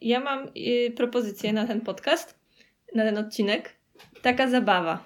ja mam y, propozycję na ten podcast, na ten odcinek. Taka zabawa.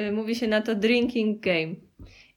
Y, mówi się na to drinking game.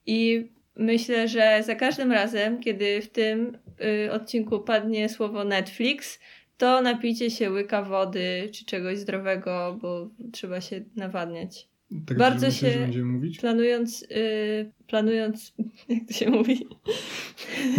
I myślę, że za każdym razem, kiedy w tym y, odcinku padnie słowo Netflix, to napijcie się łyka wody czy czegoś zdrowego, bo trzeba się nawadniać. Tak Bardzo się- będziemy mówić? Planując, y, planując, jak to się mówi?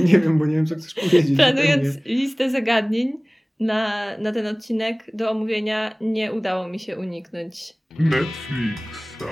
Nie wiem, bo nie wiem, co chcesz powiedzieć. Planując listę zagadnień na, na ten odcinek do omówienia, nie udało mi się uniknąć. Netflixa.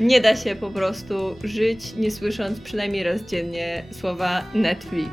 Nie da się po prostu żyć, nie słysząc przynajmniej raz dziennie słowa Netflix.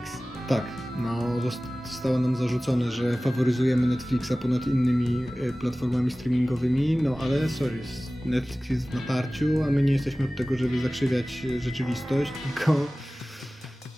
Tak, no zost- zostało nam zarzucone, że faworyzujemy Netflixa ponad innymi e, platformami streamingowymi, no ale sorry, Netflix jest w natarciu, a my nie jesteśmy od tego, żeby zakrzywiać rzeczywistość, tylko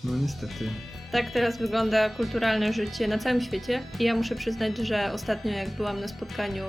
no niestety. Tak teraz wygląda kulturalne życie na całym świecie. I ja muszę przyznać, że ostatnio jak byłam na spotkaniu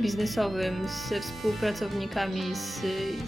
biznesowym ze współpracownikami z,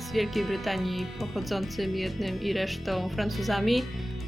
z Wielkiej Brytanii pochodzącymi jednym i resztą Francuzami,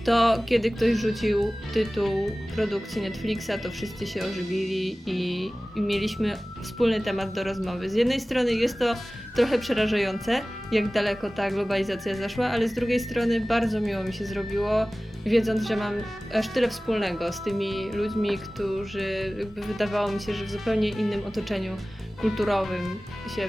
to kiedy ktoś rzucił tytuł produkcji Netflixa, to wszyscy się ożywili i, i mieliśmy wspólny temat do rozmowy. Z jednej strony jest to trochę przerażające, jak daleko ta globalizacja zaszła, ale z drugiej strony bardzo miło mi się zrobiło, wiedząc, że mam aż tyle wspólnego z tymi ludźmi, którzy jakby wydawało mi się, że w zupełnie innym otoczeniu kulturowym się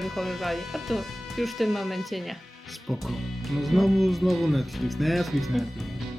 wychowywali. A tu już w tym momencie nie. Spoko. No znowu, znowu Netflix, Netflix, Netflix.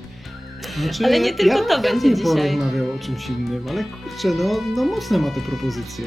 Znaczy, Ale nie tylko ja to będzie chętnie dzisiaj. porozmawiał o czymś innym, ale kurczę, no, no mocne ma te propozycje.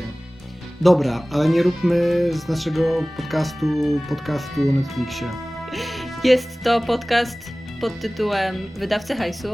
Dobra, ale nie róbmy z naszego podcastu podcastu o Netflixie. Jest to podcast pod tytułem Wydawcy hajsu.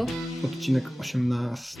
Odcinek 18.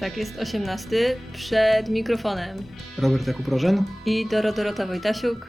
Tak, jest 18. Przed mikrofonem. Robert Jakub Rożen? I Dorota Wojtasiuk.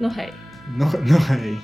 No hej. No, no hej.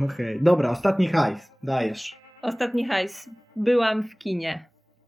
No hej. Dobra, ostatni hajs. Dajesz. Ostatni hajs. Byłam w kinie.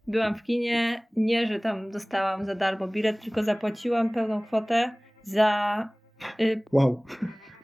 Byłam w kinie, nie, że tam dostałam za darmo bilet, tylko zapłaciłam pełną kwotę za. Y, Wow.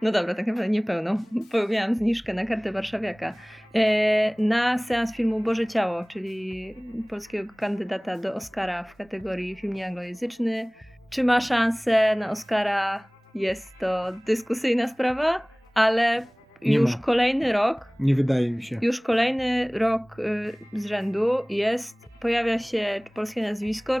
no dobra, tak naprawdę nie pełną, bo miałam zniżkę na kartę warszawiaka. E, na seans filmu Boże Ciało, czyli polskiego kandydata do Oscara w kategorii film nieanglojęzyczny. Czy ma szansę na Oscara? Jest to dyskusyjna sprawa, ale Nie już ma. kolejny rok Nie wydaje mi się. już kolejny rok y, z rzędu jest, pojawia się czy polskie nazwisko,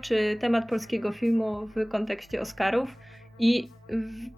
czy temat polskiego filmu w kontekście Oscarów i w,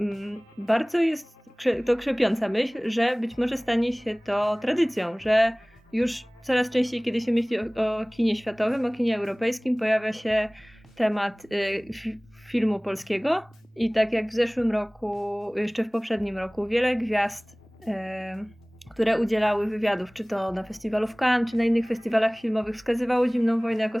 mm, bardzo jest krze- to krzepiąca myśl, że być może stanie się to tradycją, że już coraz częściej, kiedy się myśli o, o kinie światowym, o kinie europejskim, pojawia się temat y, fi- filmu polskiego. I tak jak w zeszłym roku, jeszcze w poprzednim roku, wiele gwiazd em, które udzielały wywiadów, czy to na festiwalu w Cannes, czy na innych festiwalach filmowych, wskazywało Zimną Wojnę jako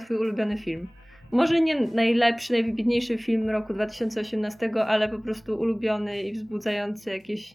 swój ulubiony film. Może nie najlepszy, najwybitniejszy film roku 2018, ale po prostu ulubiony i wzbudzający jakieś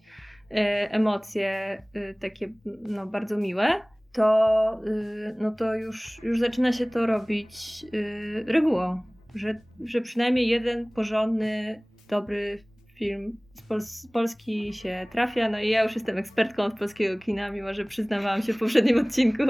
e, emocje e, takie no, bardzo miłe, to, e, no to już, już zaczyna się to robić e, regułą, że, że przynajmniej jeden porządny, dobry film z, Pol- z Polski się trafia. No i ja już jestem ekspertką od polskiego kina, mimo że przyznawałam się w poprzednim odcinku,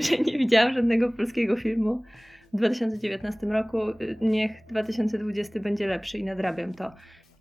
że nie widziałam żadnego polskiego filmu w 2019 roku. Niech 2020 będzie lepszy i nadrabiam to.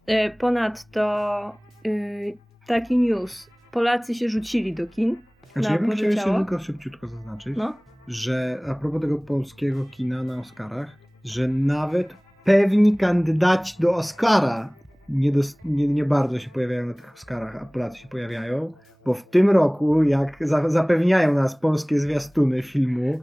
Y, Ponadto y, taki news. Polacy się rzucili do kin. Znaczy, na ja bym chciał jeszcze tylko szybciutko zaznaczyć, No. że a propos tego polskiego kina na Oscarach, że nawet pewni kandydaci do Oscara nie, dos- nie, nie bardzo się pojawiają na tych Oscarach, a Polacy się pojawiają, bo w tym roku, jak za- zapewniają nas polskie zwiastuny filmu,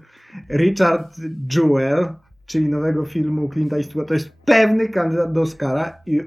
Richard Jewell, czyli nowego filmu Clint'a Eastwooda, to jest pewny kandydat do Oscara i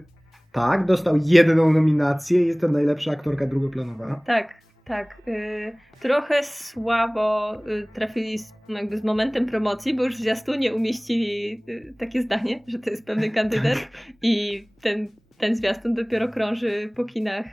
tak, dostał jedną nominację, jest to najlepsza aktorka drugoplanowa. Tak, tak. Y, trochę słabo y, trafili z, no jakby z momentem promocji, bo już w zwiastunie umieścili y, takie zdanie, że to jest pewny kandydat i ten, ten zwiastun dopiero krąży po kinach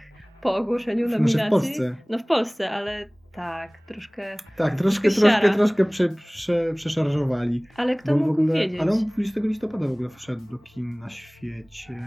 po ogłoszeniu nominacji. w Polsce. No w Polsce, ale tak, troszkę. Tak, troszkę, troszkę, troszkę prze, prze, przeszarżowali. Ale kto mógł ogóle, wiedzieć? Ale on 20 listopada w ogóle wszedł do kin na świecie.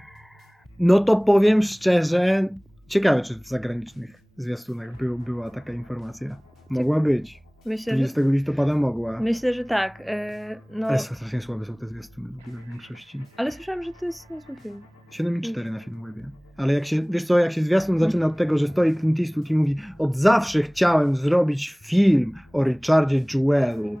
No to powiem szczerze, ciekawe czy w zagranicznych zwiastunach był, była taka informacja. Mogła być. Myślę, że, 20 listopada mogła. myślę, że tak. e, No, Ale strasznie słabe są te zwiastuny w większości. ale słyszałam, że to jest niezły film. 7,4 na Filmwebie. Ale jak się, wiesz co, jak się zwiastun zaczyna od tego, że stoi Clint Eastwood i mówi od zawsze chciałem zrobić film o Richardzie Jewelu,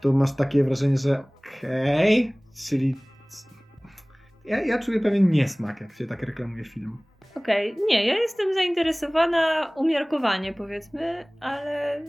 to masz takie wrażenie, że okej, czyli ja, ja czuję pewien niesmak, jak się tak reklamuje film. Okej, nie, ja jestem zainteresowana umiarkowanie, powiedzmy, ale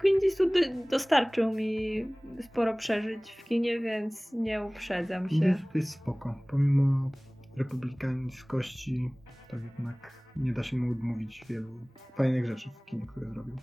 Clint Eastwood do- dostarczył mi sporo przeżyć w kinie, więc nie uprzedzam się. Że to jest spoko. Pomimo republikańskości, to jednak nie da się mu odmówić wielu fajnych rzeczy w kinie, które zrobił.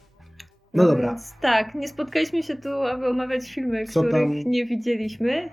No dobra, Więc, tak, nie spotkaliśmy się tu, aby omawiać filmy, Co których tam? nie widzieliśmy.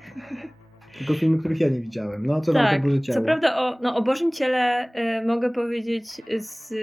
Tylko filmy, których ja nie widziałem. No, co tam tak, to Boże Ciało? co prawda o, no, o Bożym Ciele y, mogę powiedzieć z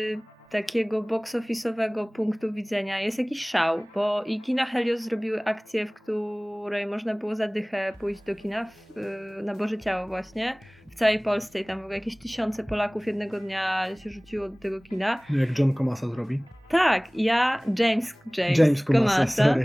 takiego box office'owego punktu widzenia jest jakiś szał, bo i kina Helios zrobiły akcję, w której można było za dychę pójść do kina w, y, na Boże Ciało właśnie w całej Polsce i tam w ogóle jakieś tysiące Polaków jednego dnia się rzuciło do tego kina. No, jak John Comasa zrobi. Tak, ja, James, James, James Comasa, Comasa.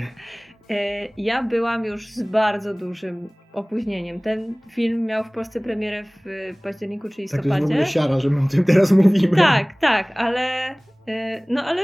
E, Ja byłam już z bardzo dużym opóźnieniem. Ten film miał w Polsce premierę w październiku czy Tak to jest w listopadzie. siara, że my o tym teraz mówimy. Tak, tak, ale e, no ale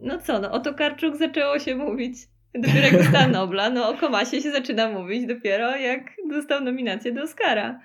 no co, no o Tokarczuk zaczęło się mówić dopiero jak dostał Nobla, no o Komasie się zaczyna mówić dopiero jak dostał nominację do Oscara.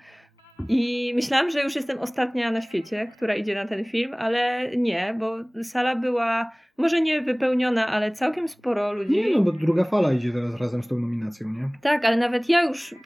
I myślałam, że już jestem ostatnia na świecie, która idzie na ten film, ale nie, bo sala była może nie wypełniona, ale całkiem sporo ludzi. Nie no, bo druga fala idzie teraz razem z tą nominacją, nie? Tak, ale nawet ja już y,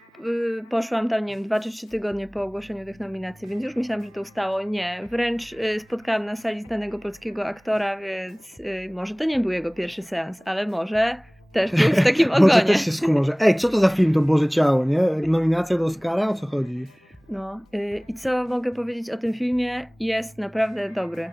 poszłam tam, nie wiem, dwa czy trzy tygodnie po ogłoszeniu tych nominacji, więc już myślałam, że to ustało. Nie, wręcz y, spotkałam na sali znanego polskiego aktora, więc y, może to nie był jego pierwszy seans, ale może też był w takim Może ogonie. też się skumał, że ej, co to za film to Boże Ciało, nie? Nominacja do Oscara? O co chodzi? No y, i co mogę powiedzieć o tym filmie? Jest naprawdę dobry.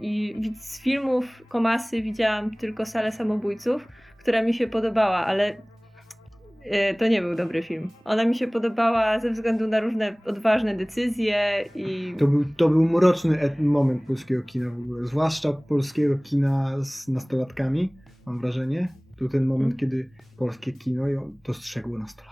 I z filmów Komasy widziałam tylko Salę Samobójców, która mi się podobała, ale y, to nie był dobry film. Ona mi się podobała ze względu na różne odważne decyzje i To był, to był mroczny moment polskiego kina w ogóle, zwłaszcza polskiego kina z nastolatkami, mam wrażenie. To ten moment, Mm. kiedy polskie kino ją dostrzegło nastolatków.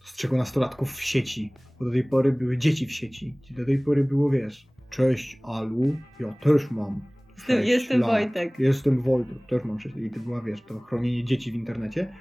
Dostrzegło nastolatków w sieci, bo do tej pory były dzieci w sieci. Do tej pory było, wiesz, cześć Alu, ja też mam jestem lat. Wojtek. Jestem Wojtek, też mam 6 I to była, wiesz, to chronienie dzieci w internecie.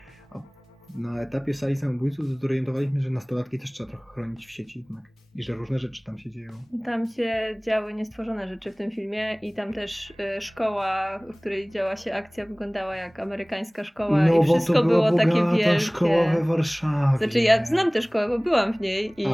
Na etapie sali samobójców zorientowaliśmy, że nastolatki też trzeba trochę chronić w sieci jednak. I że różne rzeczy tam się dzieją. tam się działy niestworzone rzeczy w tym filmie i tam też y, szkoła, w której działa się akcja wyglądała jak amerykańska szkoła no i bo wszystko to była było takie wielkie. szkoła we Warszawie. Znaczy ja znam tę szkołę, bo byłam w niej i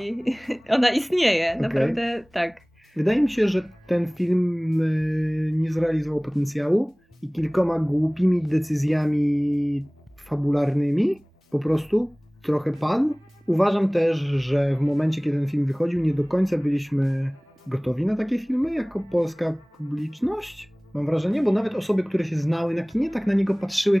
ona istnieje, naprawdę tak. Wydaje mi się, że ten film y, nie zrealizował potencjału i kilkoma głupimi decyzjami fabularnymi po prostu trochę padł. Uważam też, że w momencie, kiedy ten film wychodził, nie do końca byliśmy gotowi na takie filmy jako polska publiczność. Mam wrażenie, bo nawet osoby, które się znały na kinie, tak na niego patrzyły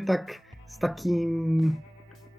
tak z takim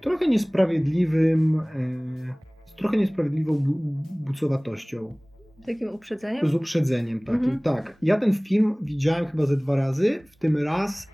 trochę niesprawiedliwym, y, z trochę niesprawiedliwą bu- bucowatością. Takim uprzedzeniem. Z uprzedzeniem takim, Mhm. tak. Ja ten film widziałem chyba ze dwa razy, w tym raz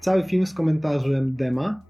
cały film z komentarzem Dema.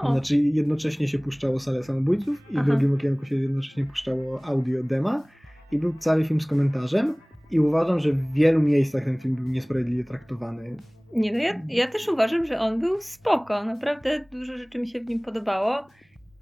O, Znaczy jednocześnie się puszczało salę samobójców i w Aha. drugim okienku się jednocześnie puszczało audio Dema i był cały film z komentarzem i uważam, że w wielu miejscach ten film był niesprawiedliwie traktowany. nie no, ja, ja też uważam, że on był spoko. Naprawdę dużo rzeczy mi się w nim podobało.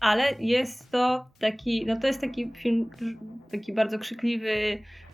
Ale jest to taki, no to jest taki film, taki bardzo krzykliwy,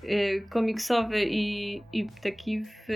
y, komiksowy i, i taki w,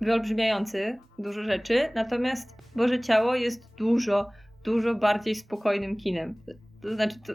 wyolbrzymiający dużo rzeczy. Natomiast Boże Ciało jest dużo, dużo bardziej spokojnym kinem. To znaczy, to,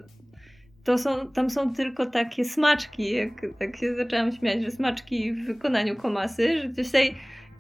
to są, tam są tylko takie smaczki, jak tak się zaczęłam śmiać, że smaczki w wykonaniu komasy, że tutaj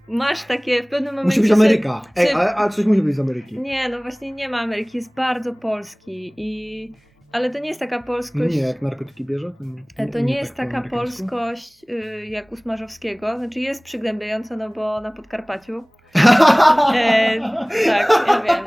masz takie w pewnym momencie... Musi być Ameryka! Ej, ale coś musi być z Ameryki. Nie, no właśnie nie ma Ameryki, jest bardzo polski i... Ale to nie jest taka polskość... Nie, jak narkotyki bierze? To nie, E, To nie, jest tak taka polskość y, jak u Smarzowskiego. Znaczy jest przygnębiająca, no bo na Podkarpaciu. E, tak, ja wiem.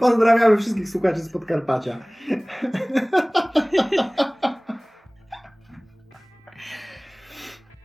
Pozdrawiamy wszystkich słuchaczy z Podkarpacia.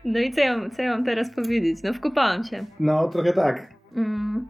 No i co ja, mam- co ja mam teraz powiedzieć? No wkupałam się. No, trochę tak. Mm.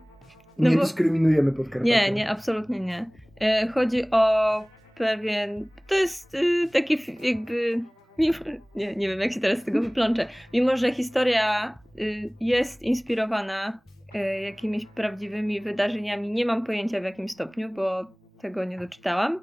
No Nie bo- dyskryminujemy Podkarpacia. Nie, nie, absolutnie nie. E, Chodzi o pewien. To jest y, taki f- jakby. Mimo, nie, nie wiem, jak się teraz z tego wyplączę. Mimo, że historia y, jest inspirowana y, jakimiś prawdziwymi wydarzeniami, nie mam pojęcia w jakim stopniu, bo tego nie doczytałam,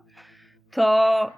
to.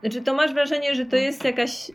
Znaczy, to masz wrażenie, że to jest jakaś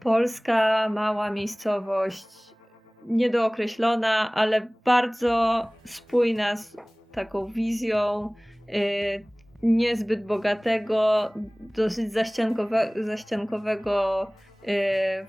polska, mała miejscowość, niedookreślona, ale bardzo spójna z taką wizją y, niezbyt bogatego, dosyć zaściankowe, zaściankowego y,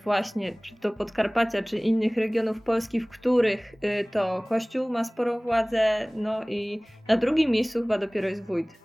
właśnie, czy to Podkarpacia, czy innych regionów Polski, w których y, to Kościół ma sporą władzę, no i na drugim miejscu chyba dopiero jest wójt.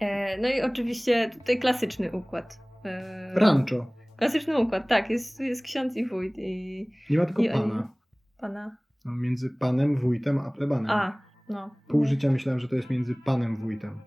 E, No i oczywiście tutaj klasyczny układ. E, Rancho. Klasyczny układ, tak, jest, jest ksiądz i wójt i Nie ma tylko I oni- pana. pana. No, między panem, wójtem, a plebanem. A, no. Pół życia myślałem, że to jest między panem, wójtem.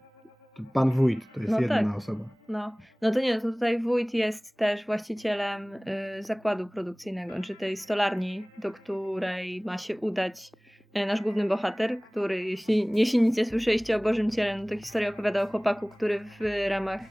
Pan wójt to jest No jedna tak. osoba. No, no to nie, to tutaj wójt jest też właścicielem y, zakładu produkcyjnego, czy tej stolarni, do której ma się udać y, nasz główny bohater, który, jeśli, jeśli nic nie słyszeliście o Bożym Ciele, no to historia opowiada o chłopaku, który w ramach y,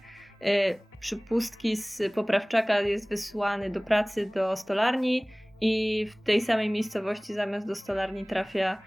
przypustki z poprawczaka jest wysłany do pracy do stolarni i w tej samej miejscowości zamiast do stolarni trafia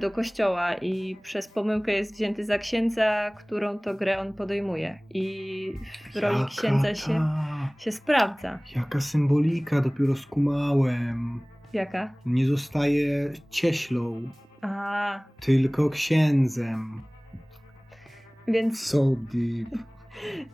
do kościoła i przez pomyłkę jest wzięty za księdza, którą to grę on podejmuje. I w roli księdza się, ta, się sprawdza. jaka symbolika, dopiero skumałem. Jaka? Nie zostaje cieślą, A, tylko księdzem. więc So deep.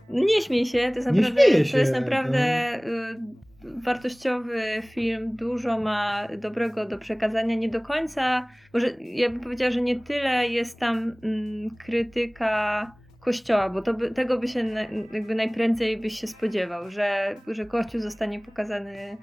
no nie śmiej się, to jest naprawdę, to jest naprawdę y, wartościowy film, dużo ma dobrego do przekazania, nie do końca, może ja bym powiedziała, że nie tyle jest tam mm, krytyka kościoła, bo by, tego by się na, jakby najprędzej byś się spodziewał, że, że kościół zostanie pokazany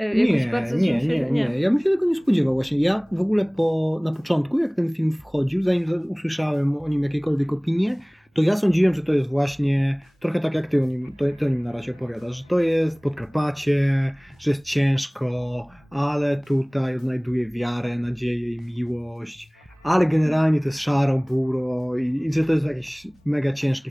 y, jakoś Nie, bardzo nie, czymś- nie, nie. Ja bym się tego nie spodziewał. Właśnie ja w ogóle po, na początku, jak ten film wchodził, zanim za- usłyszałem o nim jakiekolwiek opinie, to ja sądziłem, że to jest właśnie trochę tak jak ty o nim, to, ty o nim na razie opowiadasz, że to jest Podkarpacie, że jest ciężko, ale tutaj odnajduje wiarę, nadzieję i miłość, ale generalnie to jest szaro, buro i, i że to jest jakiś mega ciężki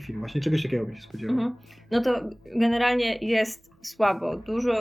film. Właśnie czegoś takiego bym się spodziewał. Mhm. No to generalnie jest słabo. Dużo.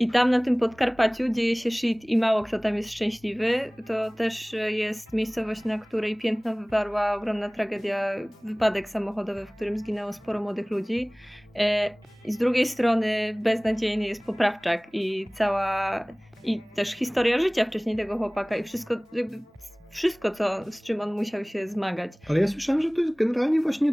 I tam na tym Podkarpaciu dzieje się shit i mało kto tam jest szczęśliwy. To też e, jest miejscowość, na której piętno wywarła ogromna tragedia, wypadek samochodowy, w którym zginęło sporo młodych ludzi. E, I z drugiej strony beznadziejny jest Poprawczak i cała... I też historia życia wcześniej tego chłopaka i wszystko, jakby wszystko co, z czym on musiał się zmagać. Ale ja słyszałem, że to jest generalnie właśnie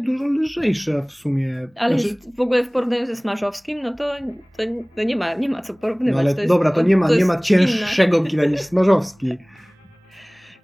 dużo lżejsze w sumie. Ale Znaczy- w ogóle w porównaniu ze Smarzowskim, no to, to, to nie, ma, nie ma co porównywać. No ale to jest, dobra, to nie ma, nie jest ma cięższego kina niż Smarzowski.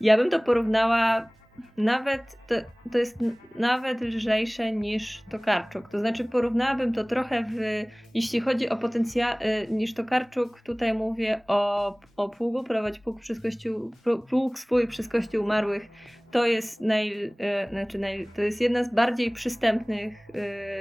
Ja bym to porównała nawet, to, to jest nawet lżejsze niż Tokarczuk. To znaczy porównałabym to trochę w, jeśli chodzi o potencjał, y, niż Tokarczuk, tutaj mówię o, o pługu, prowadź pług, przez kościół, pług swój przez kościół umarłych. To jest, naj, y, znaczy naj, to jest jedna z bardziej przystępnych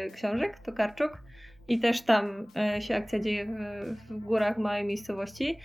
y, książek, Tokarczuk. I też tam się akcja dzieje w, w górach małej miejscowości.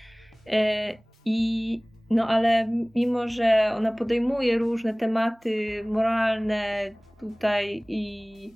I no ale mimo, że ona podejmuje różne tematy moralne tutaj i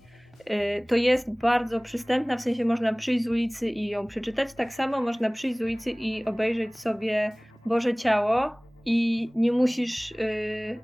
y, to jest bardzo przystępna, w sensie można przyjść z ulicy i ją przeczytać. Tak samo można przyjść z ulicy i obejrzeć sobie Boże Ciało i nie musisz, y,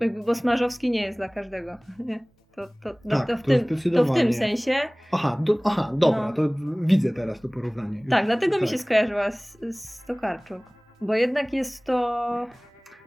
jakby, bo Smarzowski nie jest dla każdego. Nie? To, to, to, Tak, to, w tym, to w tym sensie. Aha, do, aha dobra, No. to widzę teraz to porównanie. Tak, dlatego mi Tak. się skojarzyła z, z Tokarczuk. Bo jednak jest to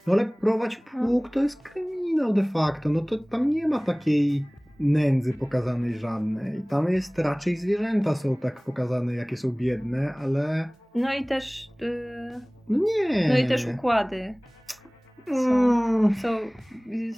No ale prowadź pług to jest kryminał de facto, no to tam nie ma takiej nędzy pokazanej żadnej. Tam jest raczej zwierzęta są tak pokazane, jakie są biedne, ale No i też. Yy, no nie. no i też układy. Mm, Są. I,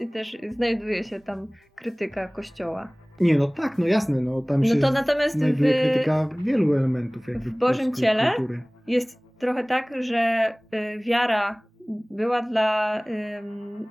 I też znajduje się tam krytyka kościoła. Nie, no tak, no jasne, no tam No się to natomiast w, znajduje krytyka wielu elementów jakby w Bożym Ciele? kultury. jest trochę tak, że y, wiara była dla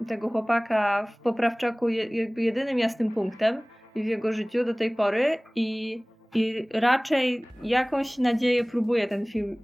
tego chłopaka w poprawczaku jakby jedynym jasnym punktem w jego życiu do tej pory i I raczej jakąś nadzieję próbuje ten film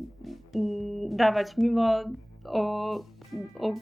mm, dawać, mimo o, o,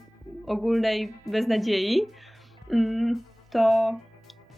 ogólnej beznadziei. Mm, to,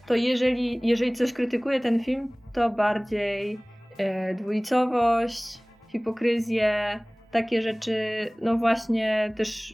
to jeżeli, jeżeli coś krytykuje ten film, to bardziej e, dwulicowość, hipokryzję, takie rzeczy, no właśnie też.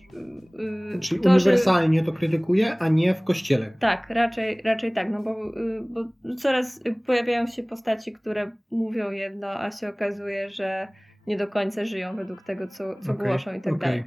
Yy, Czyli to, uniwersalnie że... to krytykuje, a nie w kościele. Tak, raczej, raczej tak, no bo, yy, bo coraz pojawiają się postaci, które mówią jedno, a się okazuje, że nie do końca żyją według tego, co, co okay, głoszą i tak okay. dalej.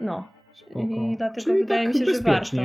No. Spoko. I dlatego Czyli wydaje tak mi się, że warto.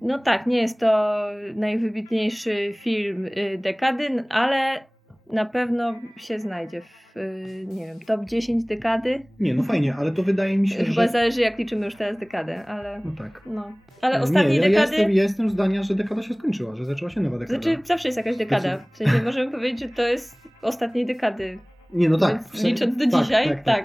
No tak, nie jest to najwybitniejszy film y, dekady, ale na pewno się znajdzie w, y, nie wiem, top 10 dekady. Nie, no fajnie, ale to wydaje mi się, Chyba że... zależy jak liczymy już teraz dekadę, ale... No tak. No. Ale nie, ostatniej ja dekady... Jestem, ja jestem zdania, że dekada się skończyła, że zaczęła się nowa dekada. Znaczy zawsze jest jakaś dekada. W sensie możemy powiedzieć, że to jest ostatniej dekady. Nie, no tak. Więc licząc do tak, dzisiaj, tak. tak. tak,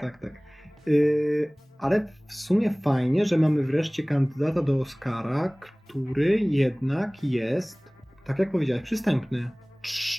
tak, tak. Yy, ale w sumie fajnie, że mamy wreszcie kandydata do Oscara, który jednak jest, tak jak powiedziałeś, przystępny.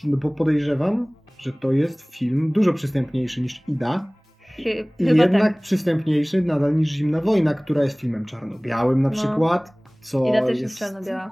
No bo podejrzewam, że to jest film dużo przystępniejszy niż Ida. Chy- I jednak tak. przystępniejszy nadal niż Zimna Wojna, która jest filmem czarno-białym na No. przykład. Co Ida też jest jest czarno-biała.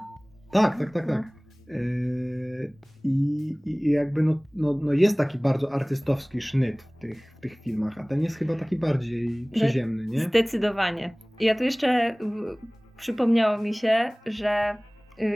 Tak, tak, tak, No. tak. Yy, I, i, jakby no, no, no jest taki bardzo artystowski sznyt w tych, w tych filmach, a ten jest chyba taki bardziej przyziemny, nie? Zdecydowanie. Ja tu jeszcze w, przypomniało mi się, że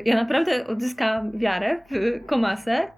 ja naprawdę odzyskałam wiarę w Komasę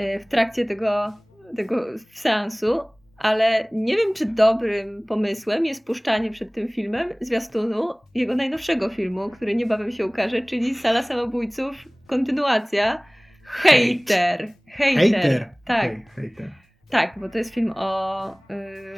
y, w trakcie tego, tego seansu, ale nie wiem, czy dobrym pomysłem jest puszczanie przed tym filmem zwiastunu jego najnowszego filmu, który niebawem się ukaże, czyli Sala Samobójców, kontynuacja. Hater. Hater. Hater. Tak. Hater. Tak, bo to jest film o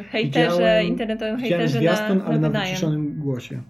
y, hejterze, Widziałem- internetowym Widziałem hejterze zwiastun, na, ale na na wynajem. wyciszonym głosie.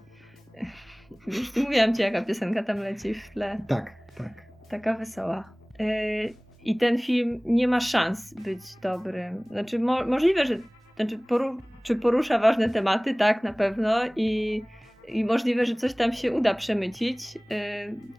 Już mówiłam ci, jaka piosenka tam leci w tle. Tak, tak. Taka wesoła. Y, I ten film nie ma szans być dobrym. Znaczy, mo- możliwe, że znaczy poru- czy porusza ważne tematy, tak, na pewno. I, I możliwe, że coś tam się uda przemycić y,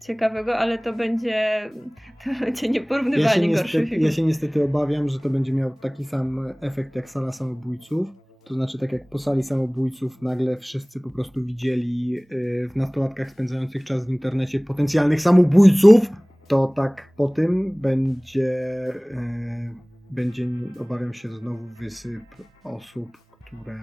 ciekawego, ale to będzie, to będzie Ja nieporównywalnie się, gorszy niestety, film. ja się niestety obawiam, że to będzie miał taki sam efekt jak sala samobójców. To znaczy, tak jak po sali samobójców nagle wszyscy po prostu widzieli yy, w nastolatkach spędzających czas w internecie potencjalnych samobójców, to tak po tym będzie, yy, będzie, obawiam się, znowu wysyp osób, które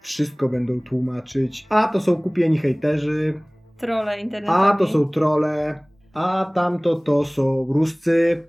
wszystko będą tłumaczyć. A to są kupieni hejterzy, Trolle internetowe. a to są trole, a tamto to są Ruscy.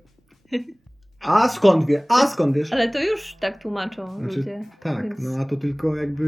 A skąd wie? A skąd wiesz? Ale to już tak tłumaczą Znaczy, ludzie. Tak, więc- no a to tylko jakby.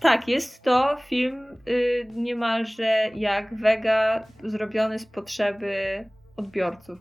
Tak, jest to film y, niemalże jak Vega zrobiony z potrzeby odbiorców.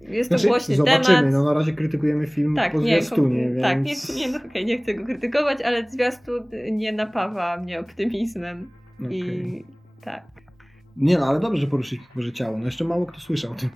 Jest to Znaczy, głośny zobaczymy. temat. No na razie krytykujemy film tak, po nie, zwiastunie, więc... tak, nie, nie, no, okej, nie chcę go krytykować, ale zwiastun nie napawa mnie optymizmem. Okej. I tak. Nie no, ale dobrze, że poruszyliśmy Boże Ciało. No jeszcze mało kto słyszał o tym.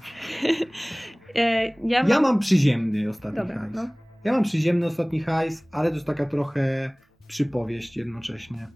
E, ja mam... Ja mam przyziemny ostatni Dobra, hajs. no. Ja mam przyziemny ostatni hajs, ale to jest taka trochę przypowieść jednocześnie.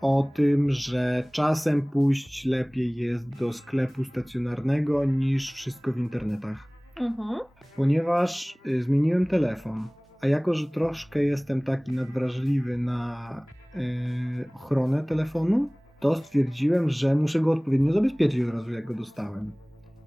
O tym, że czasem pójść lepiej jest do sklepu stacjonarnego niż wszystko w internetach. Mhm. Ponieważ y, zmieniłem telefon, a jako, że troszkę jestem taki nadwrażliwy na y, ochronę telefonu, to stwierdziłem, że muszę go odpowiednio zabezpieczyć od razu, jak go dostałem.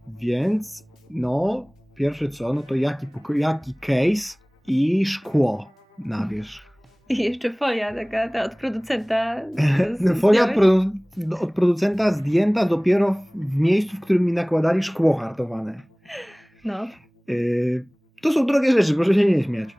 Więc, no, pierwsze co, no to jaki, jaki case i szkło na wierzch. I jeszcze folia taka ta od producenta. z- Folia produ- od producenta zdjęta dopiero w miejscu, w którym mi nakładali szkło hartowane. No. Yy, to są drogie rzeczy, proszę się nie śmiać.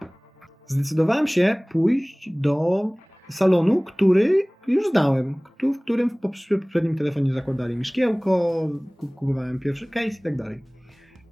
Zdecydowałem się pójść do salonu, który już znałem, w którym w poprze- poprzednim telefonie zakładali mi szkiełko, ku- kupowałem pierwszy case i tak dalej.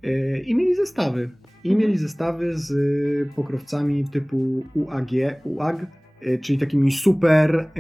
Yy, I mieli zestawy. I Mhm. mieli zestawy z y, pokrowcami typu UAG, UAG, y, czyli takimi super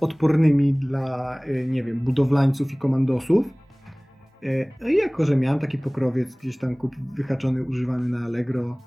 odpornymi dla, nie wiem, budowlańców i komandosów. E, No i jako, że miałem taki pokrowiec gdzieś tam kup, wyhaczony, używany na Allegro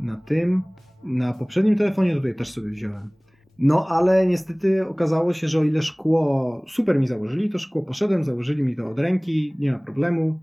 na tym, na poprzednim telefonie, tutaj też sobie wziąłem. No ale niestety okazało się, że o ile szkło super mi założyli, to szkło poszedłem, założyli mi to od ręki, nie ma problemu.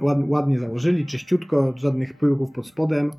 E, Ład, ładnie założyli, czyściutko, żadnych pyłków pod spodem.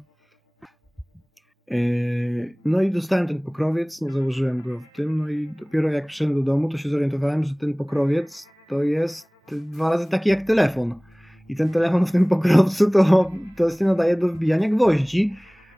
Yy, No i dostałem ten pokrowiec, nie założyłem go w tym, no i dopiero jak przyszedłem do domu, to się zorientowałem, że ten pokrowiec to jest dwa razy taki jak telefon. I ten telefon w tym pokrowcu to, to się nadaje do wbijania gwoździ,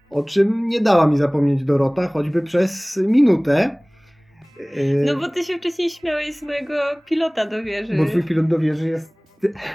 o czym nie dała mi zapomnieć Dorota, choćby przez minutę. Yy, No bo ty się wcześniej śmiałeś z mojego pilota do wieży. bo twój pilot do wieży jest,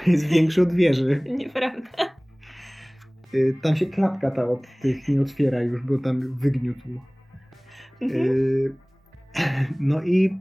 jest większy od wieży. Nieprawda. Yy, Tam się klatka ta od tych nie otwiera już, bo tam wygniótł. Mhm. Yy, No i.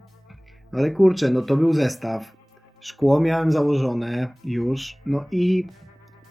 Ale kurczę, no to był zestaw. Szkło miałem założone już. No i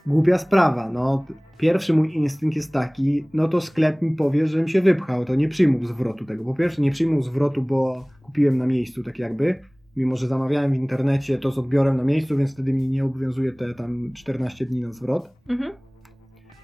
głupia sprawa. No, pierwszy mój instynkt jest taki, no to sklep mi powie, żebym się wypchał. To nie przyjmą zwrotu tego. Po pierwsze, nie przyjmą zwrotu, bo kupiłem na miejscu, tak jakby. Mimo, że zamawiałem w internecie to z odbiorem na miejscu, więc wtedy mi nie obowiązuje te tam 14 dni na zwrot Mhm.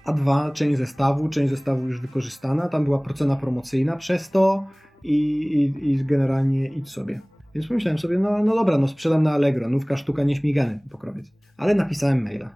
a dwa, część zestawu, część zestawu już wykorzystana, tam była procena promocyjna przez to i, i, i generalnie idź sobie. Więc pomyślałem sobie, no, no dobra, no sprzedam na Allegro, nówka sztuka nieśmigany pokrowiec. Ale napisałem maila.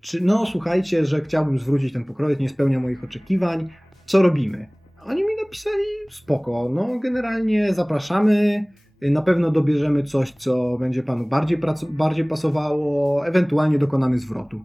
Czy, no słuchajcie, że chciałbym zwrócić ten pokrowiec, nie spełnia moich oczekiwań, co robimy? Oni mi napisali, spoko, no generalnie zapraszamy, na pewno dobierzemy coś, co będzie panu bardziej, bardziej pasowało, ewentualnie dokonamy zwrotu.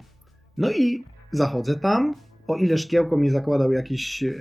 No i zachodzę tam. O ile szkiełko mi zakładał jakiś e,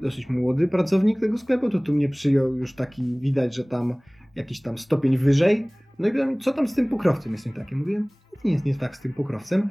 dosyć młody pracownik tego sklepu, to tu mnie przyjął już taki, widać, że tam jakiś tam stopień wyżej. No i pytam, co tam z tym pokrowcem jest nie tak? Ja mówię, nie jest nie tak z tym pokrowcem.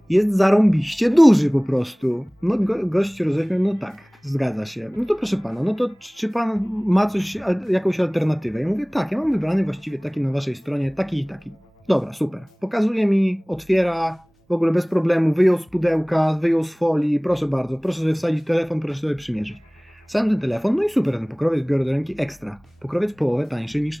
Jest zarąbiście duży po prostu. No go, gość roześmiał, no tak, zgadza się. No to proszę pana, no to czy, pan ma coś, jakąś alternatywę? Ja mówię, tak, ja mam wybrany właściwie taki na waszej stronie, taki i taki. Dobra, super. Pokazuje mi, otwiera, w ogóle bez problemu, wyjął z pudełka, wyjął z folii, proszę bardzo, proszę sobie wsadzić telefon, proszę sobie przymierzyć. Sam ten telefon, no i super, ten pokrowiec biorę do ręki ekstra. Pokrowiec połowę tańszy niż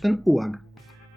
ten ułag.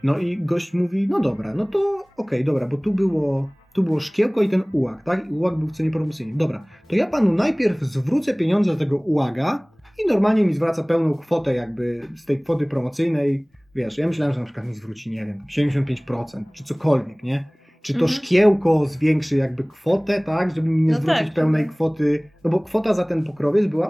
No i gość mówi, no dobra, no to okej, dobra, bo tu było, tu było szkiełko i ten ułag, tak? I ułag był w cenie promocyjnej. Dobra, to ja panu najpierw zwrócę pieniądze za tego ułaga i normalnie mi zwraca pełną kwotę jakby z tej kwoty promocyjnej. Wiesz, ja myślałem, że na przykład mi zwróci, nie wiem, 75% czy cokolwiek, nie? Czy to Mhm. szkiełko zwiększy jakby kwotę, tak, żeby mi nie No zwrócić tak. pełnej kwoty, no bo kwota za ten pokrowiec była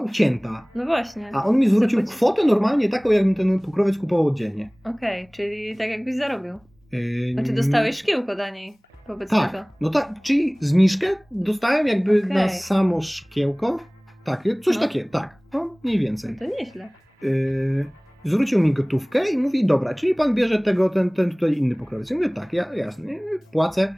ucięta, No właśnie. a on mi zwrócił kwotę normalnie taką, jakbym ten pokrowiec kupował oddzielnie. Okej, czyli tak jakbyś zarobił. Yy, Znaczy dostałeś szkiełko dla niej wobec tego. Tak, no tak, czyli zniżkę dostałem jakby Okej. na samo szkiełko, tak, coś No. takie, tak, no mniej więcej. To nieźle. Yy, zwrócił mi gotówkę i mówi, dobra, czyli pan bierze tego, ten, ten tutaj inny pokrowiec. Ja mówię, tak, ja, jasne, płacę,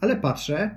ale patrzę,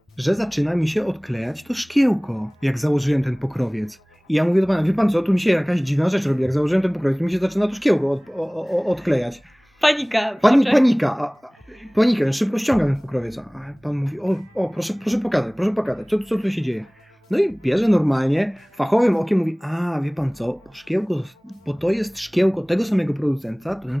że zaczyna mi się odklejać to szkiełko, jak założyłem ten pokrowiec. I ja mówię do pana, wie pan co, tu mi się jakaś dziwna rzecz robi, jak założyłem ten pokrowiec, to mi się zaczyna to szkiełko od, o, o, odklejać. Panika. Pani, panika, a, a, panika, szybko ściągam ten pokrowiec. A pan mówi, o, o proszę, proszę pokazać, proszę pokazać, co, co tu się dzieje. No i bierze normalnie, fachowym okiem mówi, a wie pan co, bo szkiełko, bo to jest szkiełko tego samego producenta, to ten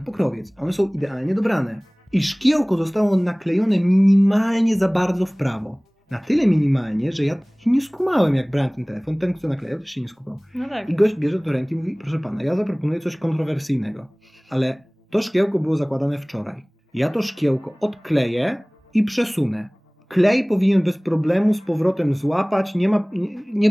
pokrowiec. One są idealnie dobrane. I szkiełko zostało naklejone minimalnie za bardzo w prawo. Na tyle minimalnie, że ja się nie skumałem, jak brałem ten telefon. Ten, kto naklejał, też się nie skupał. No tak. I gość bierze do ręki i mówi, proszę pana, ja zaproponuję coś kontrowersyjnego, ale to szkiełko było zakładane wczoraj. Ja to szkiełko odkleję i przesunę. Klej powinien bez problemu z powrotem złapać, nie, ma, nie, nie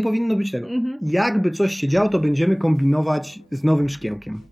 powinno być tego. Mhm. Jakby coś się działo, to będziemy kombinować z nowym szkiełkiem.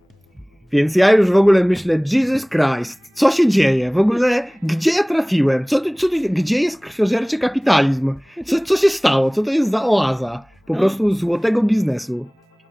Więc ja już w ogóle myślę, Jesus Christ, co się dzieje? W ogóle, gdzie ja trafiłem? Co tu, co tu, gdzie jest krwiożerczy kapitalizm? Co, co się stało? Co to jest za oaza? Po No. prostu złotego biznesu.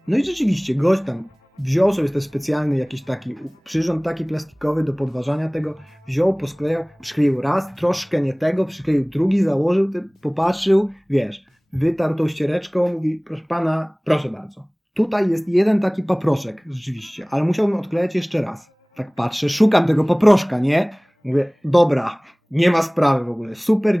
No i rzeczywiście, gość tam wziął sobie ten specjalny jakiś taki przyrząd taki plastikowy do podważania tego, wziął, posklejał, przykleił raz, troszkę nie tego, przykleił drugi, założył, popatrzył, wiesz, wytarł tą ściereczką, mówi, proszę pana, proszę bardzo. Tutaj jest jeden taki paproszek, rzeczywiście, ale musiałbym odklejać jeszcze raz. Tak patrzę, szukam tego paproszka, nie? Mówię, dobra, nie ma sprawy w ogóle, super,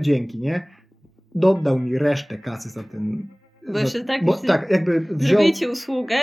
dzięki, nie? Dodał mi resztę kasy za ten... Bo za, jeszcze tak, bo, jeszcze tak, jakby wziął... Zrobili ci usługę,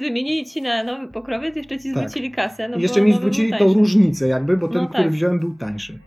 wymienili ci na nowy pokrowiec, jeszcze ci Tak. zwrócili kasę. No jeszcze mi zwrócili tą różnicę jakby, bo ten, No który tak. wziąłem był tańszy.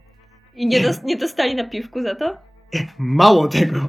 I nie, dos- nie dostali na piwku za to? Mało tego.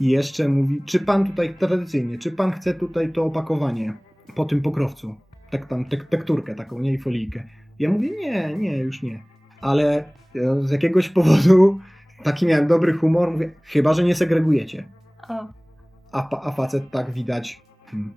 I jeszcze mówi, czy pan tutaj tradycyjnie, czy pan chce tutaj to opakowanie po tym pokrowcu? Tak tam, tek tekturkę taką, nie i folijkę. Ja mówię, nie, nie, już nie. Ale e, z jakiegoś powodu Taki miałem dobry humor, mówię, chyba, że nie segregujecie. O, A, a facet tak widać, hmm,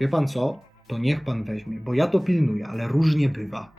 wie pan co, to niech pan weźmie, bo ja to pilnuję, ale różnie bywa.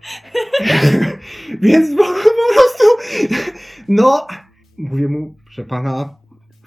Więc po, po prostu, no, mówię mu, że pana,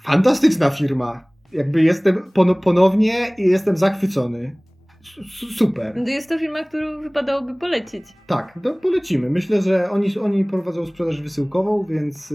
fantastyczna firma. Jakby jestem pono- ponownie i jestem zachwycony. S- super. to jest to firma, którą wypadałoby polecić. Tak, to polecimy. Myślę, że oni, oni prowadzą sprzedaż wysyłkową, więc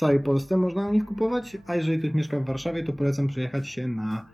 całej Polsce można u nich kupować. A jeżeli ktoś mieszka w Warszawie, to polecam przyjechać się na,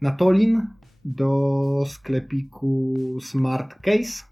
na Tolin do sklepiku Smart Case.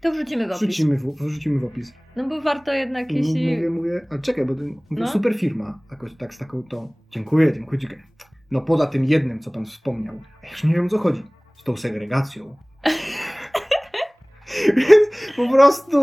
To wrzucimy w opis. Wrzucimy w, wrzucimy w opis. No bo warto jednak, jeśli... Mówię, mówię, ale czekaj, bo to, No. super firma. Jakoś tak z taką tą. Dziękuję, dziękuję, dziękuję. No poza tym jednym, co pan wspomniał. A ja już nie wiem o co chodzi. Z tą segregacją. Więc po prostu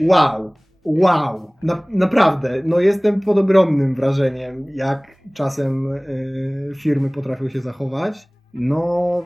wow. Wow. Na, naprawdę. No jestem pod ogromnym wrażeniem, jak czasem y, firmy potrafią się zachować. No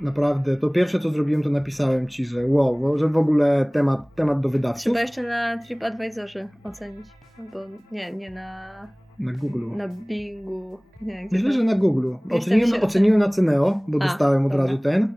naprawdę, to pierwsze co zrobiłem, to napisałem ci, że wow, bo- że w ogóle temat, temat do wydawców. Trzeba jeszcze na TripAdvisorze ocenić. Albo nie, nie na, Na Google. na Bingu. Nie, Myślę, to- że na Google. Oceniłem, się- oceniłem na Ceneo, bo A, dostałem od dobra. razu ten.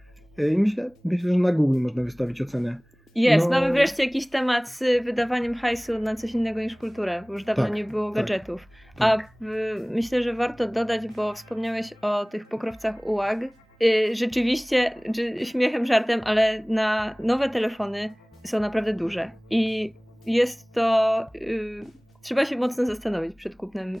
Y, I myślę, myślę, że na Google można wystawić ocenę. Jest, No. mamy wreszcie jakiś temat z wydawaniem hajsu na coś innego niż kulturę, bo już dawno Tak, nie było tak, gadżetów. tak. A y, myślę, że warto dodać, bo wspomniałeś o tych pokrowcach uwag. Y, rzeczywiście, czy śmiechem, żartem, ale na nowe telefony są naprawdę duże. I jest to. Y, trzeba się mocno zastanowić przed kupnem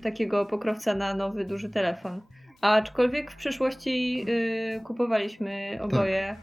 takiego pokrowca na nowy, duży telefon. Aczkolwiek w przeszłości y, kupowaliśmy oboje e,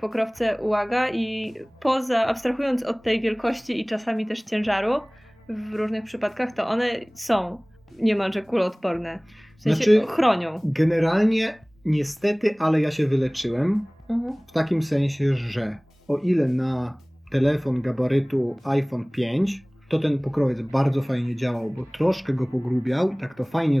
pokrowce ułaga i poza, abstrahując od tej wielkości i czasami też ciężaru w różnych przypadkach, to one są niemalże kuloodporne. W sensie Znaczy- chronią. Generalnie, niestety, ale ja się wyleczyłem. Mhm. W takim sensie, że o ile na telefon gabarytu iPhone 5, to ten pokrowiec bardzo fajnie działał, bo troszkę go pogrubiał i tak to fajnie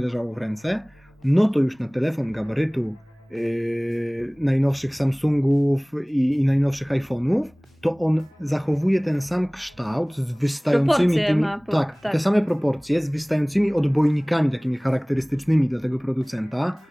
leżało w ręce, no to już na telefon gabarytu yy, najnowszych Samsungów i, i najnowszych iPhone'ów, to on zachowuje ten sam kształt z wystającymi Proporcje tymi, ma po- tak, tak. te same proporcje z wystającymi odbojnikami takimi charakterystycznymi dla tego producenta.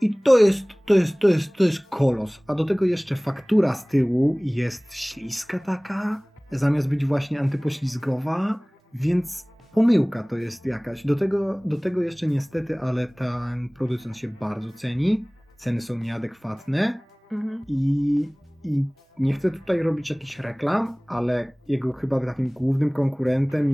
I to jest, to jest, to jest, to jest kolos. A do tego jeszcze faktura z tyłu jest śliska taka, zamiast być właśnie antypoślizgowa, więc pomyłka to jest jakaś. Do tego, do tego jeszcze niestety, ale ten producent się bardzo ceni. Ceny są nieadekwatne Mhm. i, i nie chcę tutaj robić jakichś reklam, ale jego chyba takim głównym konkurentem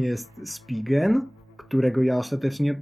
jest Spigen, którego ja ostatecznie e,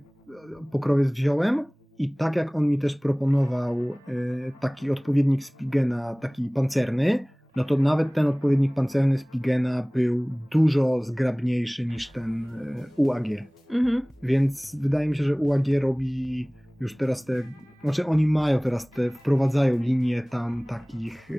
pokrowiec wziąłem. I tak jak on mi też proponował y, taki odpowiednik Spigena, taki pancerny, no to nawet ten odpowiednik pancerny Spigena był dużo zgrabniejszy niż ten y, UAG. Mhm. Więc wydaje mi się, że UAG robi już teraz te. Znaczy, oni mają teraz te, wprowadzają linię tam takich e,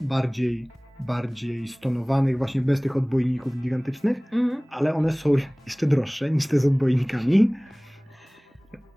bardziej, bardziej stonowanych, właśnie bez tych odbojników gigantycznych, Mhm. ale one są jeszcze droższe niż te z odbojnikami.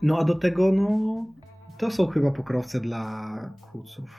No a do tego, no, to są chyba pokrowce dla kuców,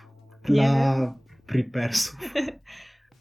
dla prepersów.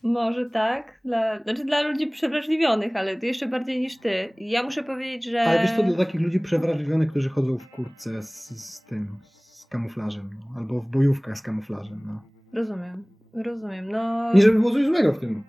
Może tak, dla, znaczy dla ludzi przewrażliwionych, ale to jeszcze bardziej niż ty. Ja muszę powiedzieć, że... Ale wiesz to dla takich ludzi przewrażliwionych, którzy chodzą w kurtce z, z tym, z kamuflażem, no, albo w bojówkach z kamuflażem, no. Rozumiem, rozumiem, no... Nie żeby było coś złego w tym.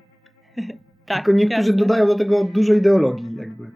tak, Tylko niektórzy jasne. dodają do tego dużo ideologii, jakby.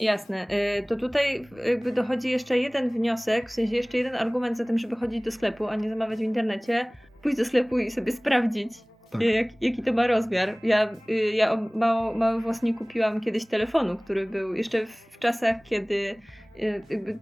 Jasne. Y, To tutaj jakby dochodzi jeszcze jeden wniosek, w sensie jeszcze jeden argument za tym, żeby chodzić do sklepu, a nie zamawiać w internecie. Pójść do sklepu i sobie sprawdzić, Tak. jak, jaki to ma rozmiar. Ja, y, ja mało, mały kupiłam kiedyś telefonu, który był jeszcze w, w czasach, kiedy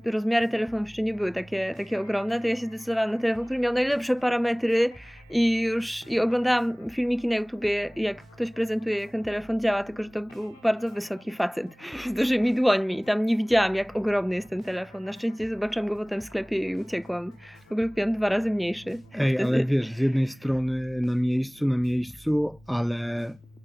rozmiary telefonów jeszcze nie były takie, takie ogromne, to ja się zdecydowałam na telefon, który miał najlepsze parametry i już i oglądałam filmiki na YouTubie, jak ktoś prezentuje, jak ten telefon działa, tylko że to był bardzo wysoki facet z dużymi dłońmi i tam nie widziałam, jak ogromny jest ten telefon. Na szczęście zobaczyłam go potem w sklepie i uciekłam. W ogóle kupiłam dwa razy mniejszy. Ej, Wtedy- ale wiesz, z jednej strony na miejscu, na miejscu, ale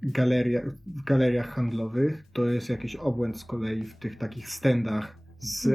galeria, w galeriach handlowych to jest jakiś obłęd z kolei w tych takich standach z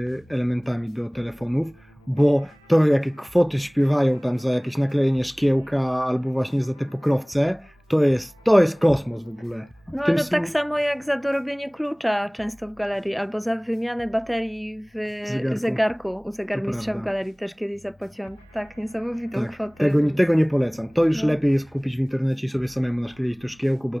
elementami do telefonów, bo to jakie kwoty śpiewają tam za jakieś naklejenie szkiełka albo właśnie za te pokrowce, to jest, to jest kosmos w ogóle. No ale są- tak samo jak za dorobienie klucza często w galerii, albo za wymianę baterii w Zegarku. zegarku. U zegarmistrza w galerii też kiedyś zapłaciłam tak niesamowitą Tak, kwotę. tego, nie- tego nie polecam. To już No. lepiej jest kupić w internecie i sobie samemu naszkleić to szkiełko, bo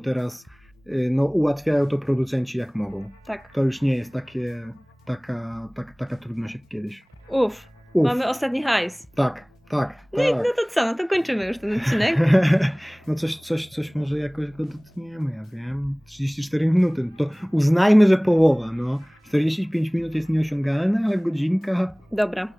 teraz y, no, ułatwiają to producenci jak mogą. Tak. To już nie jest takie, taka, tak, taka trudność jak kiedyś. Uf, Uf, mamy ostatni hajs. tak, tak, No i tak. no to co, no to kończymy już ten odcinek. No coś, coś, coś może jakoś go dotkniemy, ja wiem. 34 minuty, to uznajmy, że połowa, no. 45 minut jest nieosiągalne, ale godzinka... Dobra.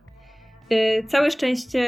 Y, Całe szczęście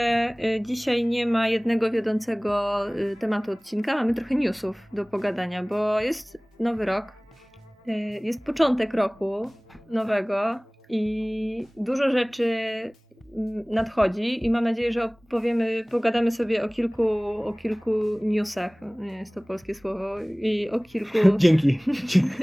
y, dzisiaj nie ma jednego wiodącego y, tematu odcinka. Mamy trochę newsów do pogadania, bo jest nowy rok. Y, Jest początek roku nowego i dużo rzeczy mm, nadchodzi i mam nadzieję, że opowiemy, pogadamy sobie o kilku, o kilku newsach, nie jest to polskie słowo, i o kilku Dzięki,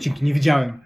dzięki, nie wiedziałem.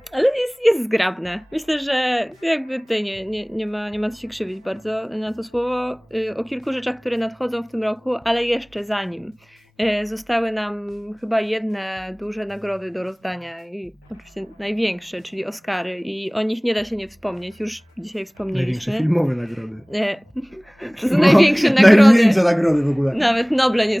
Ale jest, jest zgrabne. Myślę, że jakby tutaj nie, nie, nie, ma, nie ma co się krzywić bardzo na to słowo. Y, O kilku rzeczach, które nadchodzą w tym roku, ale jeszcze zanim. Y, Zostały nam chyba jedne duże nagrody do rozdania i oczywiście największe, czyli Oscary i o nich nie da się nie wspomnieć. Już dzisiaj Największe wspomnieliśmy. filmowe nagrody. E, To są największe nagrody. Największe nagrody w ogóle. Nawet Noble nie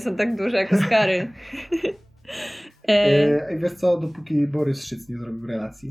są tak duże jak Oscary. E, E, wiesz co, dopóki Borys Szyc nie zrobił relacji.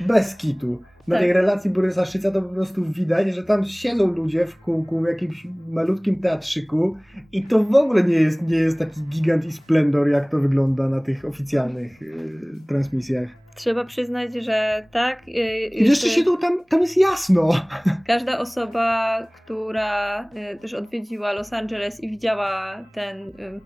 Bez kitu. Na Tak. tej relacji Borysa Szyca to po prostu widać, że tam siedzą ludzie w kółku w jakimś malutkim teatrzyku i to w ogóle nie jest, nie jest taki gigant i splendor, jak to wygląda na tych oficjalnych y, transmisjach. Trzeba przyznać, że tak. y, I jeszcze się tu, tam, tam jest jasno. Każda osoba, która y, też odwiedziła Los Angeles i widziała ten y,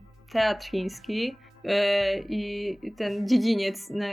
teatr chiński i ten dziedziniec, na,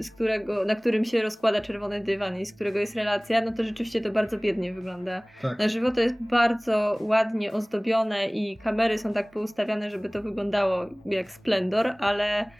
z którego, na którym się rozkłada czerwony dywan i z którego jest relacja, no to rzeczywiście to bardzo biednie wygląda. Tak. Na żywo to jest bardzo ładnie ozdobione i kamery są tak poustawiane, żeby to wyglądało jak splendor, ale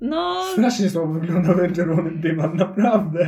no Strasznie słabo wygląda ten czerwony dywan, naprawdę.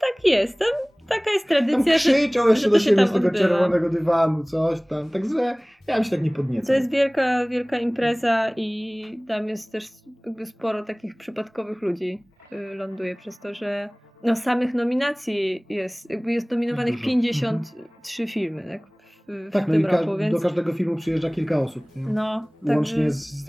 tak jest. Tam, taka jest Tam tradycja, że krzyczą jeszcze że do siebie tam z tego odbywa. czerwonego dywanu, coś tam. Także ja bym się tak nie podniecał. To jest wielka, wielka impreza i tam jest też jakby sporo takich przypadkowych ludzi y, ląduje przez to, że no samych nominacji jest, jakby jest nominowanych Dużo. 53 filmy tak, w, w Tak, no i ka- roku, więc do każdego filmu przyjeżdża kilka osób. nie? no, Łącznie także, z, z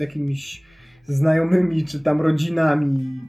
jakimiś znajomymi, czy tam rodzinami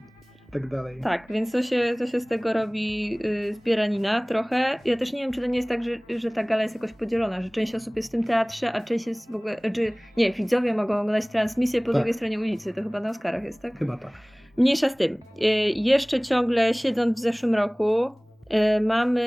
tak dalej. tak, więc to się, to się z tego robi y, zbieranina trochę. Ja też nie wiem, czy to nie jest tak, że, że ta gala jest jakoś podzielona, że część osób jest w tym teatrze, a część jest w ogóle, czy nie, widzowie mogą oglądać transmisję po Tak. drugiej stronie ulicy, to chyba na Oscarach jest, tak? Chyba tak. Mniejsza z tym. Y, Jeszcze ciągle siedząc w zeszłym roku, y, mamy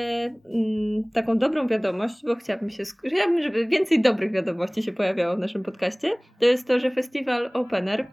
mm, taką dobrą wiadomość, bo chciałabym się, chciałabym, żeby więcej dobrych wiadomości się pojawiało w naszym podcaście. To jest to, że festiwal Opener,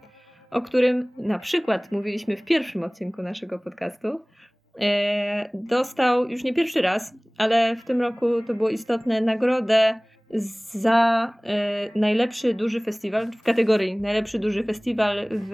o którym na przykład mówiliśmy w pierwszym odcinku naszego podcastu, y, dostał już nie pierwszy raz, ale w tym roku to było istotne nagrodę za y, najlepszy duży festiwal w kategorii najlepszy duży festiwal w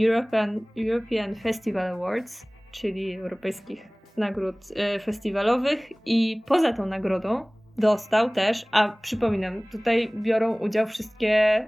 European, European Festival Awards, czyli europejskich nagród y, festiwalowych. I poza tą nagrodą dostał też, a przypominam, tutaj biorą udział wszystkie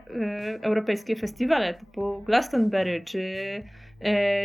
y, europejskie festiwale typu Glastonbury czy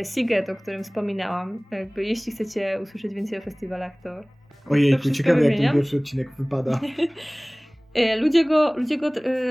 y, Siget, o którym wspominałam. Jakby, jeśli chcecie usłyszeć więcej o festiwalach, to Ojejku, wszystko ciekawe jak ten wymieniam? pierwszy odcinek wypada. E, Ludzie go, ludzie go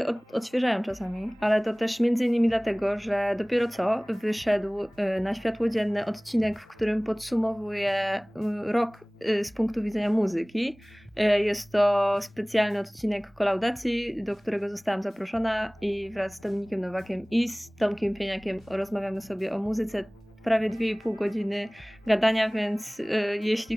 od, odświeżają czasami, ale to też między innymi dlatego, że dopiero co wyszedł e, na światło dzienne odcinek, w którym podsumowuje rok z punktu widzenia muzyki. E, Jest to specjalny odcinek kolaudacji, do którego zostałam zaproszona i wraz z Dominikiem Nowakiem i z Tomkiem Pieniakiem rozmawiamy sobie o muzyce. Prawie 2,5 godziny gadania, więc e, jeśli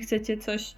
chcecie coś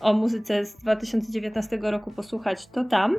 o muzyce z 2019 roku posłuchać, to tam.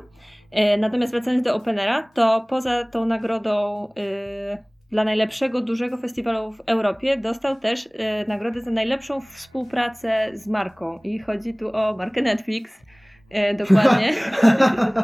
E, Natomiast wracając do Openera, to poza tą nagrodą e, dla najlepszego dużego festiwalu w Europie dostał też e, nagrodę za najlepszą współpracę z marką. I chodzi tu o markę Netflix. E, dokładnie.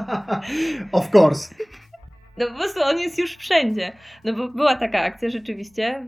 of course. No po prostu on jest już wszędzie. No bo była taka akcja rzeczywiście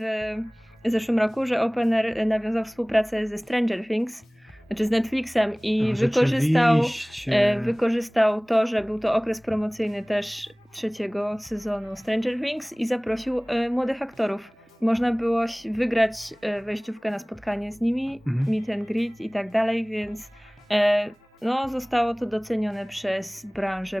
w zeszłym roku, że Opener nawiązał współpracę ze Stranger Things znaczy z Netflixem i wykorzystał, e, wykorzystał to, że był to okres promocyjny też trzeciego sezonu Stranger Things i zaprosił e, młodych aktorów. Można było wygrać e, wejściówkę na spotkanie z nimi, Mhm. meet and greet i tak dalej, więc e, no, zostało to docenione przez branżę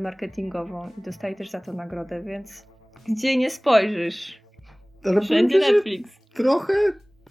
marketingową i dostali też za to nagrodę, więc gdzie nie spojrzysz, Ale wszędzie Netflix. trochę,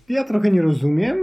ja trochę nie rozumiem.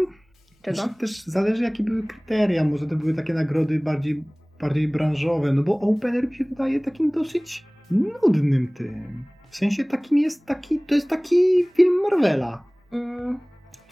Czego? Znaczy, Też zależy jakie były kryteria, może to były takie nagrody bardziej, bardziej branżowe, no bo Opener mi się wydaje takim dosyć nudnym tym. W sensie takim jest taki, to jest taki film Marvela. Mm,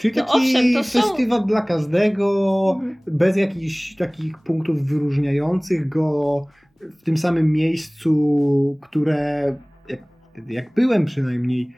Czyli No taki owszem, to są- festiwal dla każdego, mhm. bez jakichś takich punktów wyróżniających go w tym samym miejscu, które jak, jak byłem przynajmniej,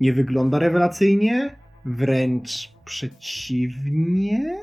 nie wygląda rewelacyjnie, wręcz przeciwnie.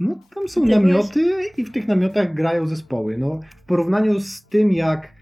No tam są Ty namioty i w tych namiotach grają zespoły. No, w porównaniu z tym jak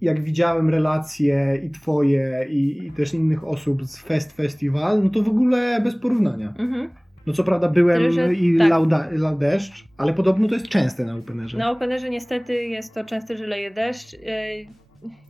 jak widziałem relacje i twoje i, i też innych osób z Fest Festival, no to w ogóle bez porównania. Mhm. No co prawda byłem Tyle, że i tak. lauda, laudeszcz, ale podobno to jest częste na Openerze. Na Openerze niestety jest to często, że leje deszcz. Yy,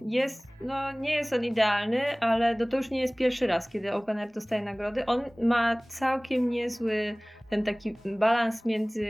Jest, no nie jest on idealny, ale no to już nie jest pierwszy raz, kiedy Opener dostaje nagrody. On ma całkiem niezły ten taki balans między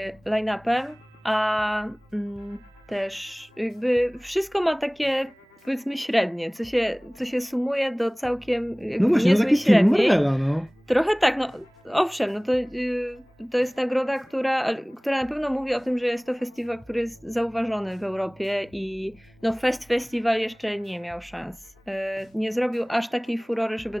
line-upem, a mm, też jakby wszystko ma takie powiedzmy średnie, co się, co się sumuje do całkiem no właśnie, no niezłej film średniej. Marvela, no. Trochę tak, no owszem, no to, yy, to jest nagroda, która, która na pewno mówi o tym, że jest to festiwal, który jest zauważony w Europie i no Fest Festival jeszcze nie miał szans. Yy, nie zrobił aż takiej furory, żeby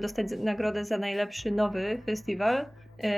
dostać nagrodę za najlepszy nowy festiwal, yy,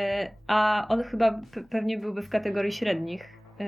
a on chyba pe- pewnie byłby w kategorii średnich. Yy,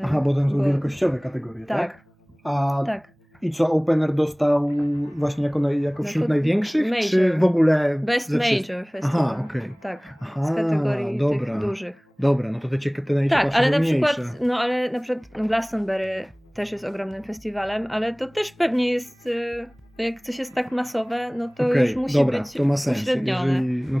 Aha, bo tam są bo- wielkościowe kategorie, tak? Tak. A Tak. i co, Opener dostał właśnie jako, naj, jako Jako wśród największych, major. czy w ogóle Best? Major Festival. Aha, okej. Tak, Aha, z kategorii dobra. tych dużych. Dobra, no to te, te najciekawsze Tak, ale na przykład, no ale na przykład no Glastonbury też jest ogromnym festiwalem, ale to też pewnie jest, y, jak coś jest tak masowe, no to Okej, już musi dobra, być to ma sens. uśrednione. Jeżeli, no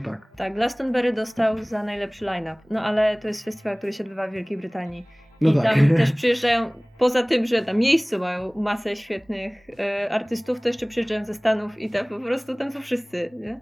tak. Tak, Glastonbury dostał za najlepszy line-up, no ale to jest festiwal, który się odbywa w Wielkiej Brytanii. No I tak. tam też przyjeżdżają, poza tym, że na miejscu mają masę świetnych y, artystów, to jeszcze przyjeżdżają ze Stanów i tam po prostu tam są wszyscy, nie?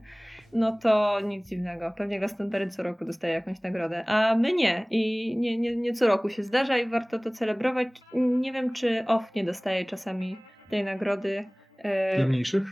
No to nic dziwnego. Pewnie Glastonbury co roku dostaje jakąś nagrodę, a my nie. I nie, nie, nie co roku się zdarza i warto to celebrować. Nie wiem, czy OFF nie dostaje czasami tej nagrody. Y, Dla mniejszych?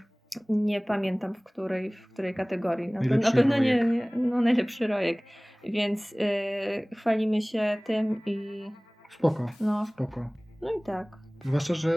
nie pamiętam w której, w której kategorii. Na, pe- na pewno nie, nie, no najlepszy rojek. Więc y, chwalimy się tym i Spoko, no, spoko. no i tak. Zwłaszcza, że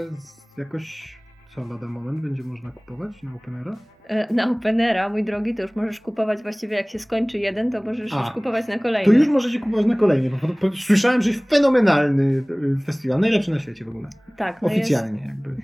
jakoś co lada moment będzie można kupować na Openera? E, Na Openera, mój drogi, to już możesz kupować właściwie jak się skończy jeden, to możesz A, już kupować na kolejny. To już możecie kupować na kolejny. Bo, bo, bo słyszałem, że jest fenomenalny y, festiwal, najlepszy na świecie w ogóle. tak, no Oficjalnie jakby.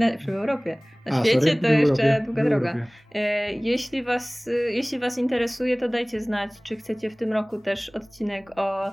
Jest najlepszy w Europie. Na A, świecie sorry, to jeszcze Europie, długa droga. E, Jeśli was, e, jeśli was interesuje, to dajcie znać, czy chcecie w tym roku też odcinek o e,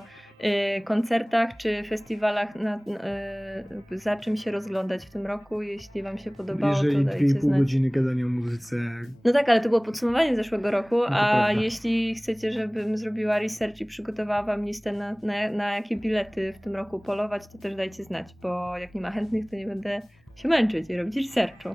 koncertach czy festiwalach, na, e, za czym się rozglądać w tym roku. Jeśli wam się podobało, to Jeżeli dajcie 2,5 znać. godziny gadania o muzyce. No tak, ale to było podsumowanie zeszłego roku, No to a prawda. jeśli chcecie, żebym zrobiła research i przygotowała wam listę na, na, na jakie bilety w tym roku polować, to też dajcie znać, bo jak nie ma chętnych, to nie będę się męczyć i robić researchu.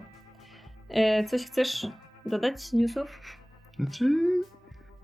E, coś chcesz dodać z newsów? Znaczy,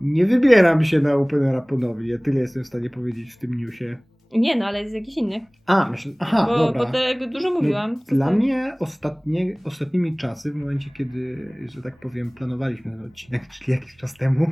nie wybieram się na Openera ponownie. Ja tyle jestem w stanie powiedzieć w tym newsie. Nie, no ale z jakichś innych. A, myślę, aha, bo, dobra. bo jakby dużo mówiłam. No, dla mnie ostatnie, ostatnimi czasy, w momencie kiedy, że tak powiem, planowaliśmy ten odcinek, czyli jakiś czas temu,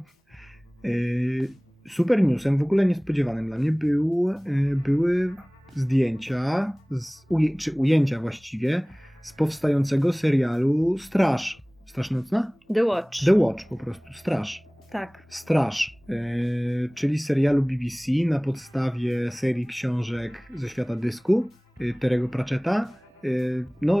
yy, super newsem, w ogóle niespodziewanym dla mnie, był, yy, były zdjęcia, z, czy ujęcia właściwie, z powstającego serialu Straż. Straż Nocna? The Watch. The Watch po prostu, Straż. Tak. Straż, yy, czyli serialu BBC na podstawie serii książek ze świata dysku yy, Terego Pratchetta. Yy, no,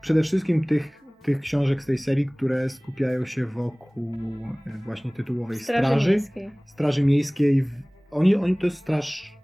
przede wszystkim tych, tych książek z tej serii, które skupiają się wokół właśnie tytułowej Straży, straży. Miejskiej. Straży Miejskiej. Oni, oni to jest straż.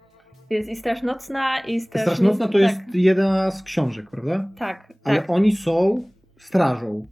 Jest i Straż Nocna, i Straż... Straż Nocna to tak, jest jedna z książek, prawda? Tak, Ale tak. oni są strażą.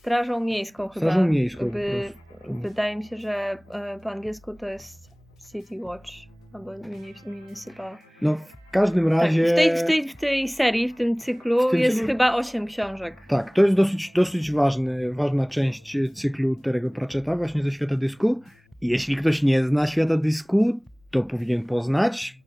Strażą Miejską chyba. Strażą Miejską Jakby, po prostu. Wydaje mi się, że e, po angielsku to jest City Watch. albo mnie nie, mnie nie sypało. No w każdym Tak, razie... w, tej, w, tej, w tej serii, w tym cyklu W tym jest cyklu- chyba 8 książek. Tak, to jest dosyć, dosyć ważny, ważna część cyklu Terego Pratchetta właśnie ze świata dysku. Jeśli ktoś nie zna świata dysku, to powinien poznać.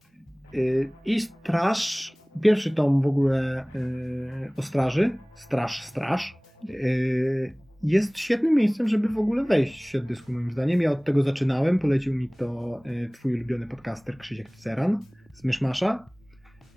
Yy, I Straż, pierwszy tom w ogóle yy, o straży, Straż, Straż, yy, jest świetnym miejscem, żeby w ogóle wejść w świat dysku moim zdaniem. Ja od tego zaczynałem, polecił mi to yy, twój ulubiony podcaster Krzysiek Ceran z Myszmasza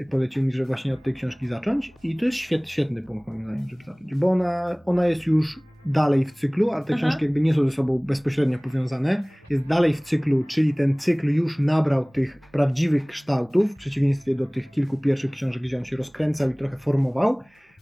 polecił mi, że właśnie od tej książki zacząć i to jest świetny, świetny punkt moim zdaniem, żeby zacząć, bo ona, ona jest już dalej w cyklu, a te Aha. książki jakby nie są ze sobą bezpośrednio powiązane, jest dalej w cyklu, czyli ten cykl już nabrał tych prawdziwych kształtów, w przeciwieństwie do tych kilku pierwszych książek, gdzie on się rozkręcał i trochę formował.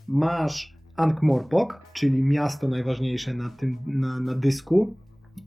Masz Ankh-Morpork, czyli miasto najważniejsze na, tym, na, na dysku,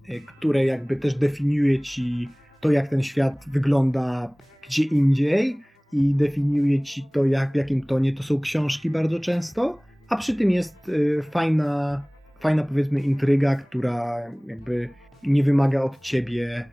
y, które jakby też definiuje ci to, jak ten świat wygląda gdzie indziej i definiuje ci to, jak, w jakim tonie. To są książki bardzo często, a przy tym jest y, fajna, fajna powiedzmy intryga, która jakby nie wymaga od ciebie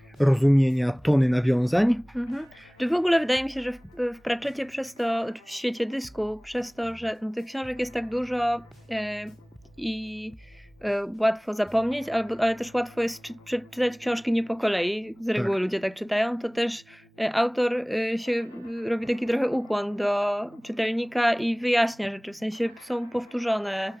rozumienia tony nawiązań. Mhm. Czy w ogóle wydaje mi się, że w, w Pratchecie przez to, czy w świecie dysku, przez to, że no, tych książek jest tak dużo e, i e, łatwo zapomnieć, albo, ale też łatwo jest czy, przeczytać książki nie po kolei, z reguły Tak. ludzie tak czytają, to też e, autor się robi taki trochę ukłon do czytelnika i wyjaśnia rzeczy, w sensie są powtórzone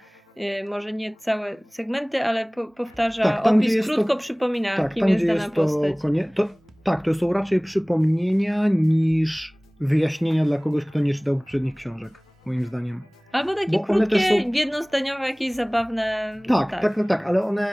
może nie całe segmenty, ale po, powtarza Tak, tam, opis, jest to- krótko przypomina, tak, kim tam jest dana jest postać. to Tak, to są raczej przypomnienia niż wyjaśnienia dla kogoś, kto nie czytał poprzednich książek, moim zdaniem. Albo takie Bo krótkie, są- jednozdaniowe, jakieś zabawne. Tak, tak, tak, tak, ale one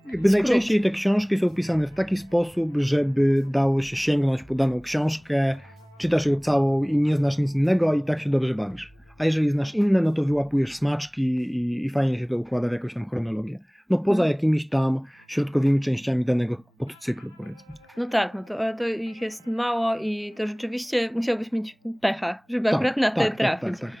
jakby Skrót. najczęściej te książki są pisane w taki sposób, żeby dało się sięgnąć po daną książkę, czytasz ją całą i nie znasz nic innego, i tak się dobrze bawisz. A jeżeli znasz inne, no to wyłapujesz smaczki i, i fajnie się to układa w jakąś tam chronologię. No poza jakimiś tam środkowymi częściami danego podcyklu, powiedzmy. No tak, no to, ale to ich jest mało i to rzeczywiście musiałbyś mieć pecha, żeby Tak, akurat na te tak, trafić. Tak, tak, tak,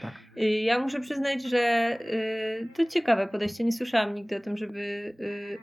tak. Y, Ja muszę przyznać, że y, to ciekawe podejście. Nie słyszałam nigdy o tym, żeby,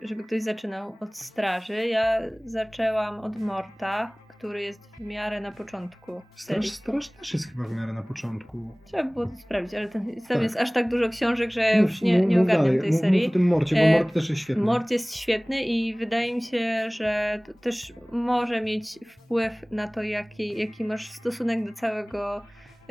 y, żeby ktoś zaczynał od straży. Ja zaczęłam od Morta, który jest w miarę na początku. Straż, straż też jest chyba w miarę na początku. Trzeba było to sprawdzić, ale ten, tam Tak. jest aż tak dużo książek, że ja już nie, nie ogarniam tej mów- serii. Mów o tym Morcie, bo E, Mort też jest świetny. Mort jest świetny i wydaje mi się, że to też może mieć wpływ na to, jaki, jaki masz stosunek do całego,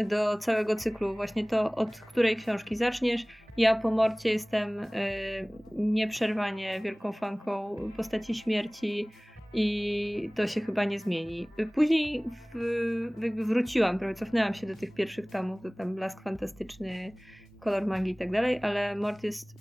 do całego cyklu. Właśnie to, od której książki zaczniesz. Ja po Morcie jestem y, nieprzerwanie wielką fanką postaci śmierci i to się chyba nie zmieni. Później w, jakby wróciłam, prawie cofnęłam się do tych pierwszych tomów, to tam Blask Fantastyczny, Kolor Magii i tak dalej, ale Mort jest,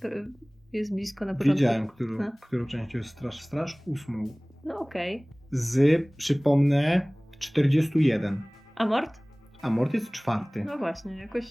jest blisko na początku. Wiedziałem, którą, No. którą częścią jest Straż. Straż ósmą. No okej. Z, przypomnę, 41. A Mort? A Mort jest czwarty. No właśnie, jakoś.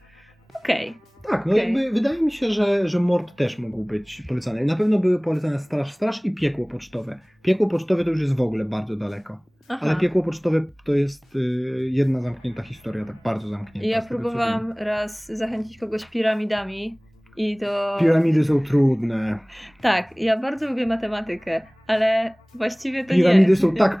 Okej. Tak, no okej. jakby wydaje mi się, że, że Mort też mógł być polecany. Na pewno były polecane Straż, Straż i Piekło Pocztowe. Piekło Pocztowe to już jest w ogóle bardzo daleko. Aha. Ale Piekło Pocztowe to jest y, jedna zamknięta historia, tak bardzo zamknięta. Ja z tego, próbowałam raz zachęcić kogoś piramidami i to. Piramidy są trudne. Tak, ja bardzo lubię matematykę, ale właściwie to Piramidy nie. są tak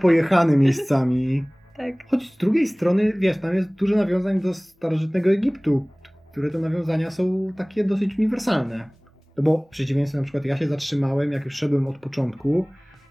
pojechane miejscami. Tak. Choć z drugiej strony, wiesz, tam jest dużo nawiązań do starożytnego Egiptu, które to nawiązania są takie dosyć uniwersalne. No bo w przeciwieństwie na przykład ja się zatrzymałem, jak już szedłem od początku,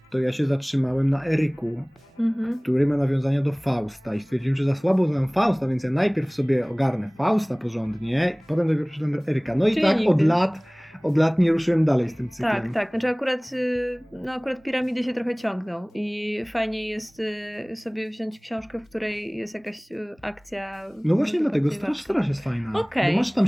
to ja się zatrzymałem na Eryku, Mhm. który ma nawiązania do Fausta i stwierdziłem, że za słabo znam Fausta, więc ja najpierw sobie ogarnę Fausta porządnie, potem dopiero do Eryka. No i Czyli tak od nigdy. lat, od lat nie ruszyłem dalej z tym cyklem. Tak, tak. Znaczy akurat, y, no akurat piramidy się trochę ciągną i fajnie jest y, sobie wziąć książkę, w której jest jakaś y, akcja. No właśnie dlatego Straż. Straż jest fajna. Okej. Bo masz tam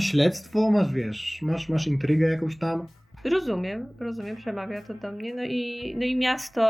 śledztwo, masz wiesz, masz, masz intrygę jakąś tam. Rozumiem, rozumiem, przemawia to do mnie. No i, no i miasto,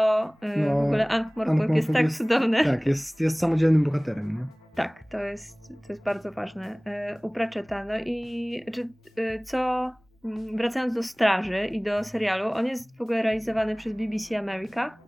No, w ogóle Ankh-Morpork jest tak jest- cudowne. Tak, jest, jest samodzielnym bohaterem, nie? Tak, to jest, to jest bardzo ważne e, u Pratchetta. No i czy, e, co, wracając do Straży i do serialu, on jest w ogóle realizowany przez BBC America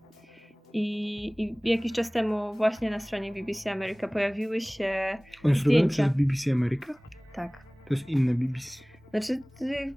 i, i jakiś czas temu właśnie na stronie BBC America pojawiły się, On jest robiony przez BBC America? tak, To jest inne BBC. znaczy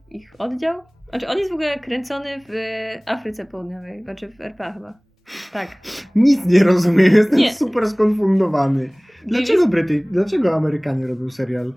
ich oddział? Znaczy on jest w ogóle kręcony w Afryce Południowej, znaczy w RPA chyba. Tak. Nic nie rozumiem, jestem Nie. super skonfundowany. Dlaczego Bryty, dlaczego Amerykanie robią serial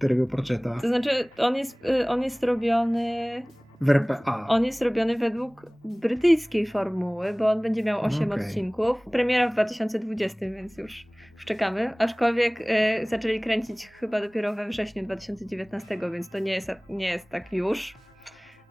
Terry'ego Pratchetta To znaczy, on jest, y, on jest robiony. w RPA? On jest robiony według brytyjskiej formuły, bo on będzie miał 8 Okej. odcinków. Premiera w 2020, więc już, już czekamy. Aczkolwiek y, zaczęli kręcić chyba dopiero we wrześniu 2019, więc to nie jest, nie jest tak już.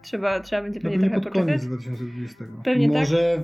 Trzeba, trzeba będzie No pewnie pewnie trochę pod poczekać. koniec 2020. Pewnie tak. Może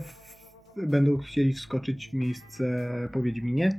w, będą chcieli wskoczyć w miejsce po Wiedźminie,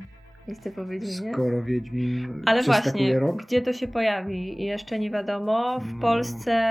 Skoro Wiedźmin Ale właśnie, rok? gdzie to się pojawi? Jeszcze nie wiadomo. W No. Polsce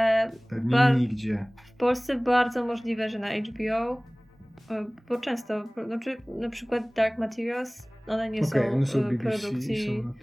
Pewnie bar- nigdzie. W Polsce bardzo możliwe, że na HBO, e, bo często, znaczy na przykład Dark Materials, one nie Okej, są, one są e, BBC produkcji, są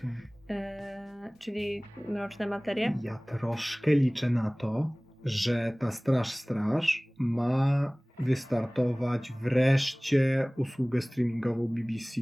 e, czyli Mroczne Materie. Ja troszkę liczę na to, że ta Straż Straż ma wystartować wreszcie usługę streamingową BBC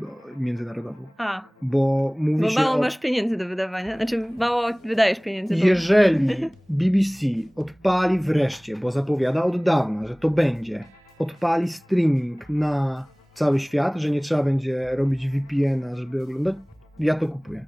no, międzynarodową. A, Bo mówi bo się mało o... masz pieniędzy do wydawania, znaczy mało wydajesz pieniędzy. Jeżeli BBC odpali wreszcie, bo zapowiada od dawna, że to będzie, odpali streaming na cały świat, że nie trzeba będzie robić VPN-a, żeby oglądać, ja to kupuję.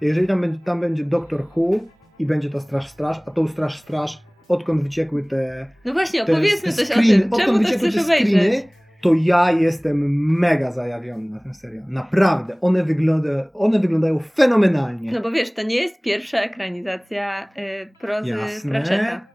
Jeżeli tam będzie, tam będzie Doctor Who i będzie ta Straż Straż, a tą Straż Straż, odkąd wyciekły te, No właśnie, opowiedzmy te coś o tym. Czemu to chcesz te obejrzeć? screeny, to ja jestem mega zajawiony na ten serial. Naprawdę. One, wygląda, one wyglądają fenomenalnie. No bo wiesz, to nie jest pierwsza ekranizacja y, prozy Jasne. Pratchetta.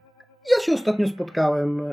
Ja się ostatnio spotkałem e,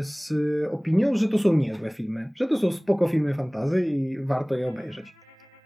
z opinią, że to są niezłe filmy, że to są spoko filmy fantazy i warto je obejrzeć.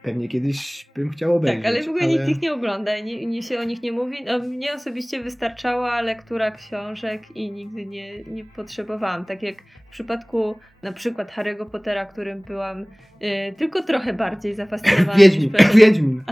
Pewnie kiedyś bym chciał obejrzeć. Tak, ale w ogóle nikt ich nie ogląda i nie, się o nich nie mówi. No, mnie osobiście wystarczała lektura książek i nigdy nie, nie potrzebowałam. Tak jak w przypadku na przykład Harry'ego Pottera, którym byłam y, tylko trochę bardziej zafascynowana. Wiedźmin. Wiedźmin.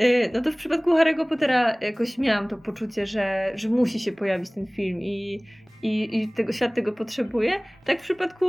Y, No to w przypadku Harry'ego Pottera jakoś miałam to poczucie, że, że musi się pojawić ten film i, i, i tego, świat tego potrzebuje. Tak w przypadku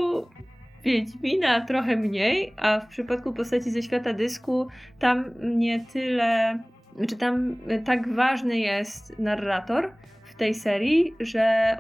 Wiedźmina trochę mniej, a w przypadku postaci ze świata dysku tam nie tyle, znaczy tam tak ważny jest narrator w tej serii, że,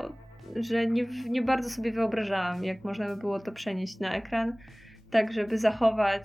że nie, nie bardzo sobie wyobrażałam, jak można by było to przenieść na ekran, tak żeby zachować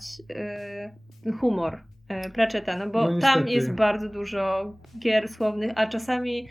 y, humor y, Pratchetta, no bo No tam jest bardzo dużo gier słownych, a czasami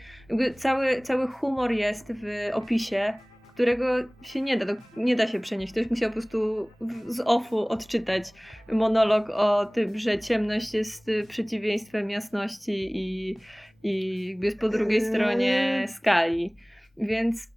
cały, cały humor jest w opisie, którego się nie da, nie da się przenieść. Ktoś musiał po prostu z offu odczytać monolog o tym, że ciemność jest y, przeciwieństwem jasności i, i jest po drugiej Eee. stronie skali. Więc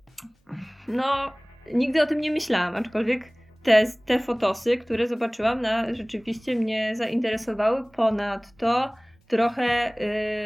no, nigdy o tym nie myślałam, aczkolwiek te, te fotosy, które zobaczyłam, na, rzeczywiście mnie zainteresowały. Ponadto trochę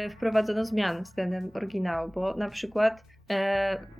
y, wprowadzono zmian względem oryginału, bo na przykład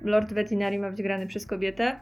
Lord Vetinari ma być grany przez kobietę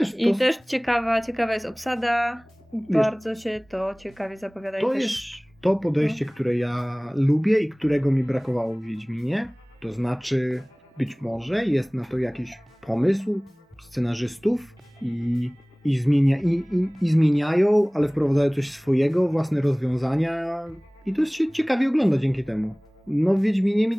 Wiesz, i to, też ciekawa, ciekawa jest obsada. Bardzo się to ciekawie zapowiada. to też... jest to podejście, No. które ja lubię i którego mi brakowało w Wiedźminie. To znaczy, być może jest na to jakiś pomysł scenarzystów i, i, zmienia, i, i, i zmieniają, ale wprowadzają coś swojego, własne rozwiązania i to jest się ciekawie ogląda dzięki temu. No w Wiedźminie mi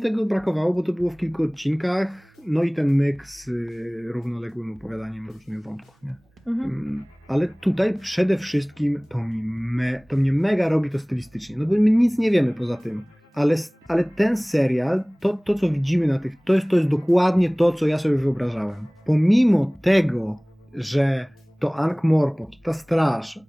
tego brakowało, bo to było w kilku odcinkach, no i ten myk z y, równoległym opowiadaniem różnych wątków, nie? Mhm. Mm, Ale tutaj przede wszystkim to, mi me, to mnie mega robi to stylistycznie, no bo my nic nie wiemy poza tym. Ale, ale ten serial, to, to co widzimy na tych, to jest, to jest dokładnie to, co ja sobie wyobrażałem. Pomimo tego, że to Ankh-Morpork, ta straż,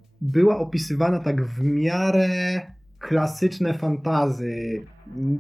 była opisywana tak w miarę klasyczne fantazy,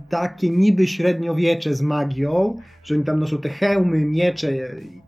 takie niby średniowiecze z magią, że oni tam noszą te hełmy, miecze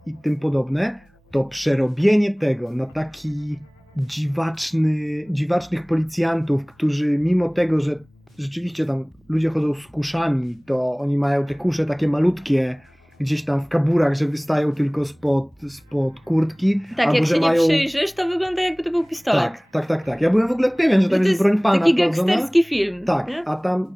i tym podobne, to przerobienie tego na taki dziwaczny, dziwacznych policjantów, którzy mimo tego, że rzeczywiście tam ludzie chodzą z kuszami, to oni mają te kusze takie malutkie, gdzieś tam w kaburach, że wystają tylko spod, spod kurtki. Tak, albo jak że się mają... nie przyjrzysz, to wygląda jakby to był pistolet. Tak, tak, tak, tak. Ja byłem w ogóle pewien, że tam jest, jest broń pana Taki gangsterski film. Tak, nie? a tam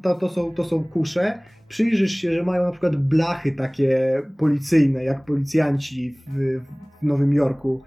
to, to, są, to są kusze. Przyjrzysz się, że mają na przykład blachy takie policyjne, jak policjanci w, w Nowym Jorku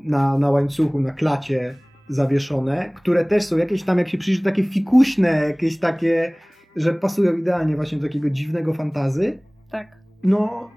na, na łańcuchu, na klacie zawieszone, które też są jakieś tam, jak się przyjrzy, takie fikuśne, jakieś takie, że pasują idealnie właśnie do takiego dziwnego fantazy. Tak. No,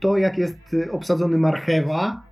to jak jest y, obsadzony marchewa,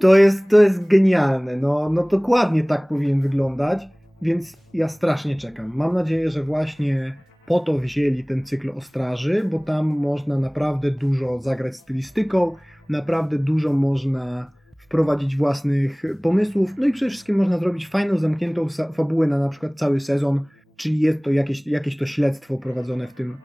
To jest, to jest genialne. No, no dokładnie tak powinien wyglądać, więc ja strasznie czekam. Mam nadzieję, że właśnie po to wzięli ten cykl o straży, bo tam można naprawdę dużo zagrać stylistyką, naprawdę dużo można wprowadzić własnych pomysłów, no i przede wszystkim można zrobić fajną, zamkniętą fabułę na na przykład cały sezon, czyli jest to jakieś, jakieś to śledztwo prowadzone w tym.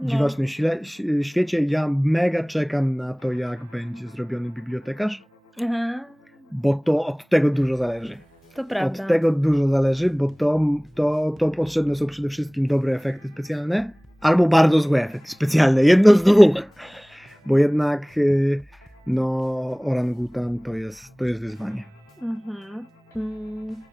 Dziwacznym śle- ś- świecie. Ja mega czekam na to, jak będzie zrobiony bibliotekarz, Aha, bo to od tego dużo zależy. to prawda. Od tego dużo zależy, bo to, to, to potrzebne są przede wszystkim dobre efekty specjalne albo bardzo złe efekty specjalne. Jedno z dwóch. bo jednak y, no, orangutan to jest, to jest wyzwanie. Mhm. Mm,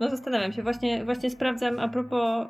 No zastanawiam się, właśnie, właśnie sprawdzam a propos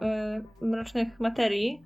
y, mrocznych materii.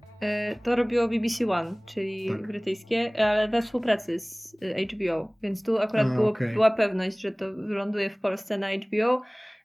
Y, to robiło BBC One, czyli Tak. brytyjskie, ale we współpracy z y, HBO, więc tu akurat A, było, okej. była pewność, że to wyląduje w Polsce na HBO.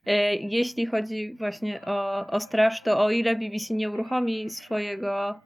Y, Jeśli chodzi właśnie o, o Straż, to o ile BBC nie uruchomi swojego,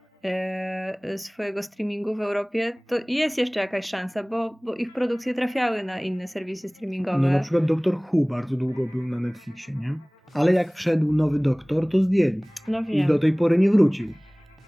swojego streamingu w Europie, to jest jeszcze jakaś szansa, bo, bo ich produkcje trafiały na inne serwisy streamingowe. No na przykład Doktor Who bardzo długo był na Netflixie, nie? Ale jak wszedł nowy doktor, to zdjęli. No I wiem. do tej pory nie wrócił.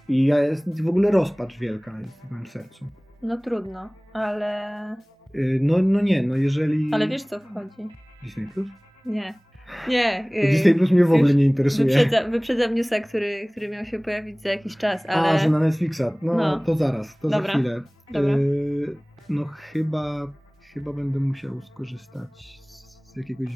I ja jest w ogóle rozpacz wielka jest w moim sercu. No trudno, ale. Y, No, no nie, no jeżeli... Ale wiesz co wchodzi? Disney Plus? Nie. Nie. y, Disney Plus mnie w ogóle nie interesuje. Wyprzedza, wyprzedza newsa, który, który miał się pojawić za jakiś czas, ale. A, że na Netflixa. No, No. to zaraz, to Dobra, za chwilę. dobra. Y, no chyba, chyba będę musiał skorzystać z jakiegoś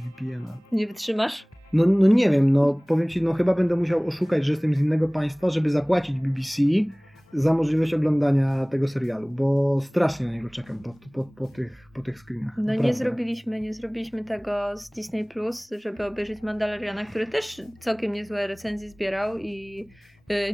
VPN-a. Nie wytrzymasz? No, no nie wiem, no powiem ci, no chyba będę musiał oszukać, że jestem z innego państwa, żeby zapłacić BBC za możliwość oglądania tego serialu, bo strasznie na niego czekam po, po, po, tych, po tych screenach. No nie zrobiliśmy, nie zrobiliśmy tego z Disney Plus, żeby obejrzeć Mandaloriana, który też całkiem niezłe recenzje zbierał i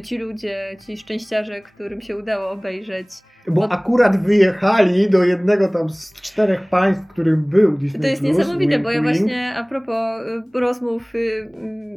ci ludzie, ci szczęściarze, którym się udało obejrzeć. Bo bo- akurat wyjechali do jednego tam z czterech państw, w którym był Disney To jest Plus, niesamowite, wink, bo ja właśnie a propos y, rozmów y,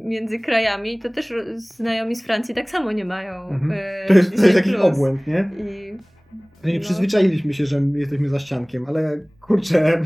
między krajami, to też znajomi z Francji tak samo nie mają. Mhm. y, To jest, to jest jakiś obłęd, nie? I Nie No. przyzwyczailiśmy się, że jesteśmy za ściankiem, ale kurczę,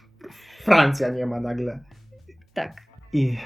Francja nie ma nagle. tak. I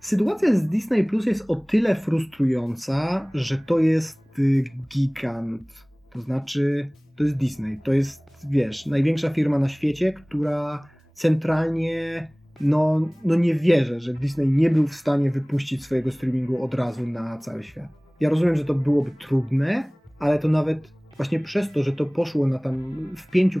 sytuacja z Disney Plus jest o tyle frustrująca, że to jest y, gigant. To znaczy, to jest Disney. To jest, wiesz, największa firma na świecie, która centralnie, no, no nie wierzę, że Disney nie był w stanie wypuścić swojego streamingu od razu na cały świat. Ja rozumiem, że to byłoby trudne, ale to nawet właśnie przez to, że to poszło na tam w pięciu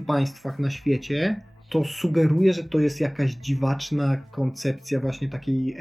państwach na świecie, to sugeruje, że to jest jakaś dziwaczna koncepcja właśnie takiej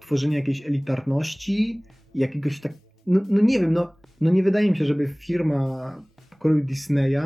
tworzenia jakiejś elitarności, jakiegoś tak, no, no nie wiem, no, no nie wydaje mi się, żeby firma pokroju Disneya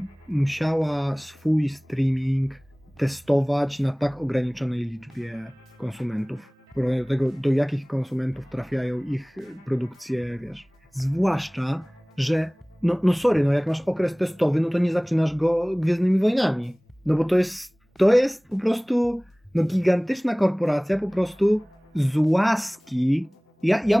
musiała swój streaming testować na tak ograniczonej liczbie konsumentów. W porównaniu do tego, do jakich konsumentów trafiają ich produkcje, wiesz. Zwłaszcza, że no, no sorry, no jak masz okres testowy, no to nie zaczynasz go Gwiezdnymi Wojnami. No bo to jest, to jest po prostu no gigantyczna korporacja po prostu z łaski. Ja, ja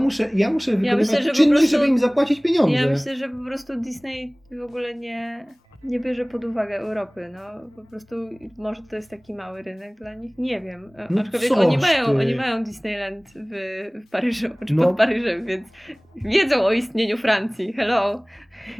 muszę, ja muszę wykonywać myślę, że czynność, prostu- żeby im zapłacić pieniądze. Ja myślę, że po prostu Disney w ogóle nie, nie bierze pod uwagę Europy. No, po prostu może to jest taki mały rynek dla nich. Nie wiem. No Aczkolwiek oni mają, ty. oni mają Disneyland w, w Paryżu, czy No. pod Paryżem, więc wiedzą o istnieniu Francji. Hello.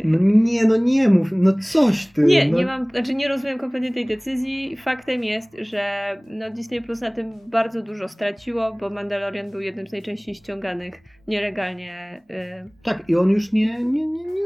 No nie, no nie mów, no coś ty. Nie, no, nie mam, znaczy nie rozumiem kompletnie tej decyzji. Faktem jest, że no Disney Plus na tym bardzo dużo straciło, bo Mandalorian był jednym z najczęściej ściąganych nielegalnie. Y, Tak, i on już nie, nie, nie, nie,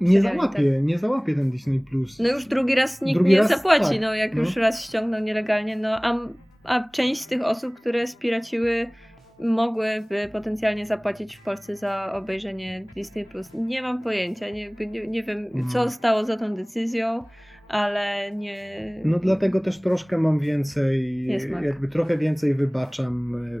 nie załapie, nie załapie ten Disney Plus. no już drugi raz nikt Drugi nie raz, zapłaci, tak, no jak no. już raz ściągnął nielegalnie, no a, a część z tych osób, które spiraciły mogłyby potencjalnie zapłacić w Polsce za obejrzenie Disney Plus. Nie mam pojęcia, nie, nie, nie wiem co Mhm. stało za tą decyzją, ale nie... No dlatego też troszkę mam więcej, jakby trochę więcej wybaczam e,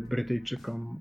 Brytyjczykom.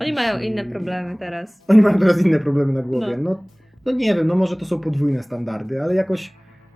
Oni mają inne problemy teraz. Oni mają teraz inne problemy na głowie. No. No, no nie wiem, no może to są podwójne standardy, ale jakoś,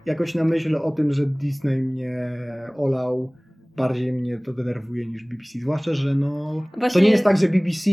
jakoś na myśl o tym, że Disney mnie olał, bardziej mnie to denerwuje niż BBC. Zwłaszcza, że no. To Właśnie- nie jest tak, że BBC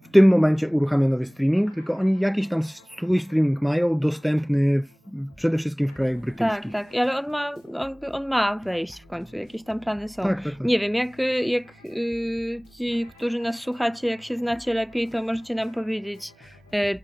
w tym momencie uruchamia nowy streaming, tylko oni jakiś tam swój streaming mają dostępny w, przede wszystkim w krajach Tak, brytyjskich. tak, ale on ma, on, on ma wejść w końcu, jakieś tam plany są. tak, tak, tak. Nie wiem, jak, y, jak y, ci, którzy nas słuchacie, jak się znacie lepiej, to możecie nam powiedzieć, y,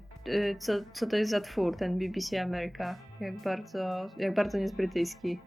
co, co to jest za twór, ten BBC Ameryka. Jak bardzo, jak bardzo nie jest brytyjski.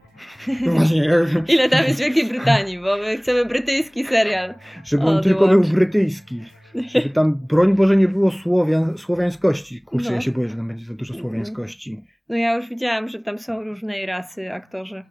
No właśnie, Ile tam jest Wielkiej Brytanii, bo my chcemy brytyjski serial. żeby on tylko był brytyjski. Żeby tam, broń Boże, nie było słowian, słowiańskości. Kurczę, No. ja się boję, że tam będzie za dużo słowiańskości. No ja już widziałam, że tam są różnej rasy aktorzy.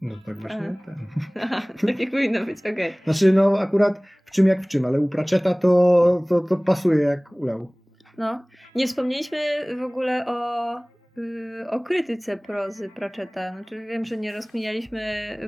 No tak właśnie ten. Aha, tak jak powinno być, okej. Znaczy, no akurat w czym jak w czym, ale u Pratchetta to, to, to pasuje jak ulał. No. Nie wspomnieliśmy w ogóle o, y, o krytyce prozy Pratchetta. Znaczy wiem, że nie rozkminialiśmy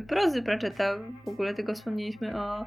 prozy Pratchetta, w ogóle tylko wspomnieliśmy o,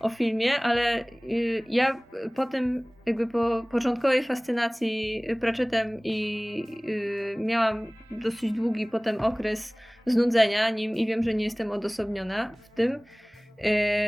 o filmie, ale y, ja po tym, jakby po początkowej fascynacji Pratchettem i y, miałam dosyć długi potem okres znudzenia nim i wiem, że nie jestem odosobniona w tym,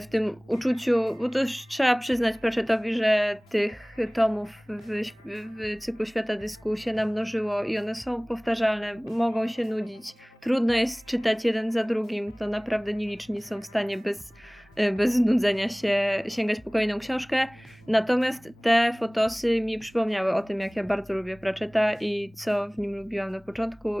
w tym uczuciu, bo już trzeba przyznać Pratchettowi, że tych tomów w, w cyklu Świata Dysku się namnożyło i one są powtarzalne, mogą się nudzić. Trudno jest czytać jeden za drugim, to naprawdę nieliczni są w stanie bez, y, bez znudzenia się sięgać po kolejną książkę. Natomiast te fotosy mi przypomniały o tym, jak ja bardzo lubię Pratchetta i co w nim lubiłam na początku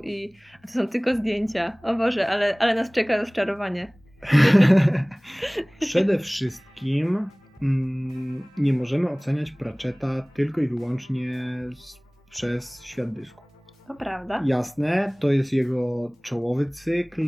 i to są tylko zdjęcia. O Boże, ale, ale nas czeka rozczarowanie. Przede wszystkim mm, nie możemy oceniać Pratchetta tylko i wyłącznie z, przez świat dysku. To prawda. Jasne, to jest jego czołowy cykl,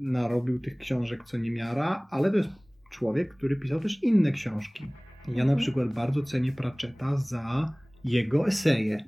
narobił tych książek co niemiara, ale to jest człowiek, który pisał też inne książki. Ja na Mhm. przykład bardzo cenię Pratchetta za jego eseje.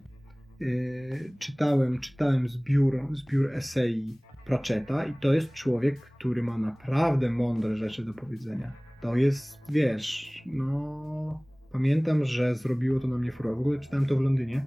Yy, czytałem, czytałem zbiór, zbiór esei Pratchetta i to jest człowiek, który ma naprawdę mądre rzeczy do powiedzenia. To jest, wiesz, no... Pamiętam, że zrobiło to na mnie furorę. W ogóle czytałem to w Londynie.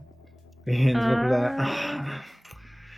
Więc w ogóle... A. ach,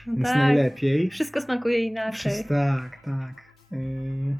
No więc tak. najlepiej. Wszystko smakuje inaczej. Tak, tak. Yy,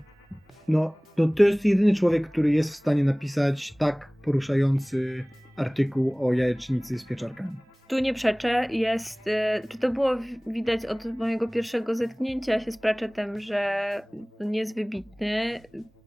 No, no, to jest jedyny człowiek, który jest w stanie napisać tak poruszający artykuł o jajecznicy z pieczarkami. Tu nie przeczę, jest. y, Czy to było widać od mojego pierwszego zetknięcia się z Pratchettem, że on jest wybitny?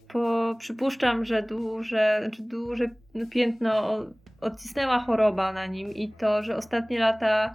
Po, przypuszczam, że duże, znaczy duże piętno odcisnęła choroba na nim i to, że ostatnie lata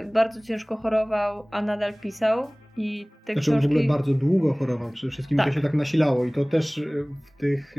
y, bardzo ciężko chorował, a nadal pisał. I te Znaczy on w książki. ogóle bardzo długo chorował, przede wszystkim Tak. to się tak nasilało i to też y, w tych,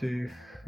tych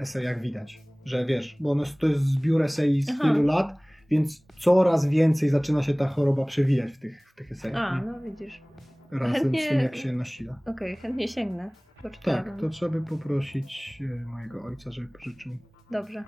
esejach widać, że wiesz, bo ono, to jest zbiór esei z Aha. tylu lat, więc coraz więcej zaczyna się ta choroba przewijać w tych, w tych esejach. A, nie? no widzisz. Razem chętnie- z tym, jak się nasila. Okej, chętnie sięgnę. Poczytałabym. Tak, to trzeba by poprosić e, mojego ojca, żeby pożyczył. Dobrze.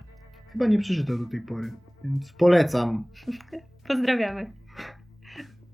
Chyba nie przeczytał do tej pory, więc polecam. Pozdrawiamy.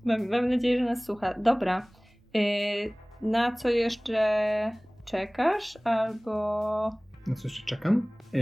Mam, mam nadzieję, że nas słucha. Dobra. Yy, na co jeszcze czekasz? Albo. Na co jeszcze czekam? E,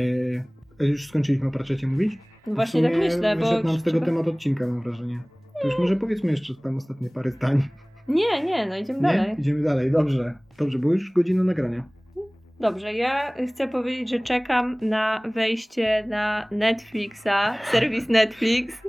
już skończyliśmy o Pratchettie mówić? No właśnie tak myślę, bo. nam z tego trzeba- temat odcinka, mam wrażenie. To już może powiedzmy jeszcze tam ostatnie parę zdań. Nie, nie, no idziemy Nie? dalej. Idziemy dalej, dobrze. Dobrze, bo już godzina nagrania. Dobrze, ja chcę powiedzieć, że czekam na wejście na Netflixa, serwis Netflix,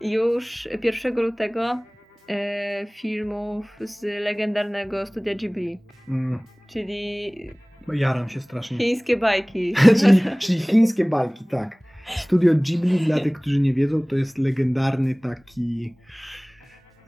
już 1 lutego yy, filmów z legendarnego studia Ghibli, Mm, czyli jaram się strasznie. chińskie bajki. czyli, czyli chińskie bajki, tak. Studio Ghibli, dla tych, którzy nie wiedzą, to jest legendarny taki...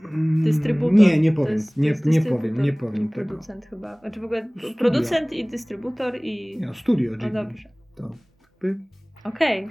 Mm, Dystrybutor. Nie, nie powiem, jest- nie, nie powiem, nie powiem tego. Producent chyba. Znaczy w ogóle Studio. producent i dystrybutor i. Nie, studio No Ghibli. dobrze. To Okej.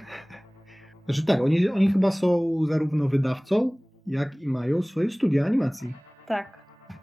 Znaczy tak, oni, oni chyba są zarówno wydawcą, jak i mają swoje studia animacji. Tak.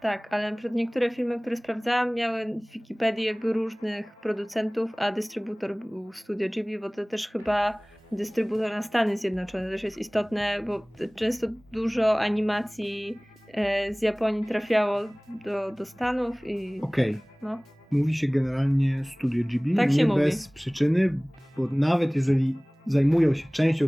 Tak, ale przykład niektóre filmy, które sprawdzałam, miały w Wikipedii jakby różnych producentów, a dystrybutor był Studio Ghibli, bo to też chyba dystrybutor na Stany Zjednoczone też jest istotne, bo często dużo animacji e, z Japonii trafiało do, do Stanów i Okej, no, mówi się generalnie Studio Ghibli, Tak nie mówi. bez przyczyny, bo nawet jeżeli zajmują się częścią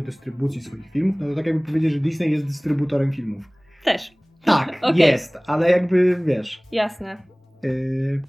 dystrybucji swoich filmów, no to tak jakby powiedzieć, że Disney jest dystrybutorem filmów. też. Tak, Okej. jest, ale jakby wiesz, Jasne. yy,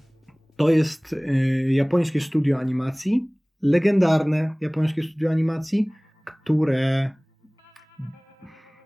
to jest yy, japońskie studio animacji legendarne japońskie studio animacji, które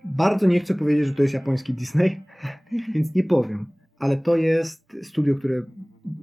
bardzo nie chcę powiedzieć, że to jest japoński Disney, więc nie powiem. Ale to jest studio, które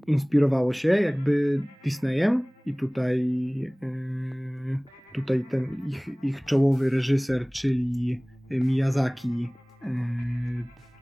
inspirowało się jakby Disneyem i tutaj, yy, tutaj ten ich, ich czołowy reżyser, czyli Miyazaki,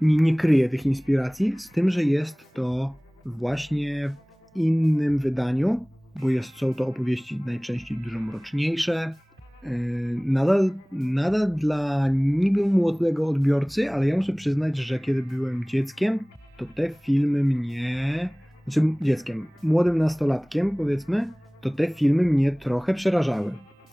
nie, nie kryje tych inspiracji, z tym, że jest to właśnie w innym wydaniu, bo jest, są to opowieści najczęściej dużo mroczniejsze, Yy, nadal, nadal dla niby młodego odbiorcy, ale ja muszę przyznać, że kiedy byłem dzieckiem, to te filmy mnie, znaczy dzieckiem, młodym nastolatkiem powiedzmy, to te filmy mnie trochę przerażały.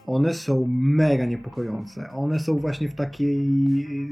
One są mega niepokojące. One są właśnie w takiej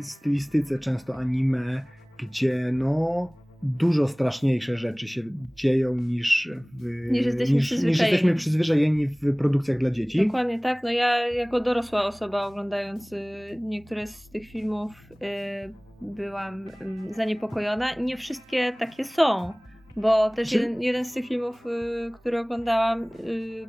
stylistyce często anime, gdzie no dużo straszniejsze rzeczy się dzieją niż, w, niż, jesteśmy, niż, przyzwyczajeni. niż jesteśmy przyzwyczajeni w produkcjach dla dzieci. Dokładnie tak. No ja jako dorosła osoba oglądając y, niektóre z tych filmów y, byłam y, zaniepokojona. Nie wszystkie takie są. Bo też Czy- jeden, jeden z tych filmów, y, który oglądałam, y,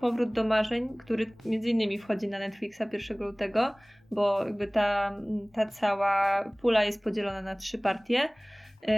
Powrót do marzeń, który między innymi wchodzi na Netflixa 1 lutego, bo jakby ta, ta cała pula jest podzielona na trzy partie y,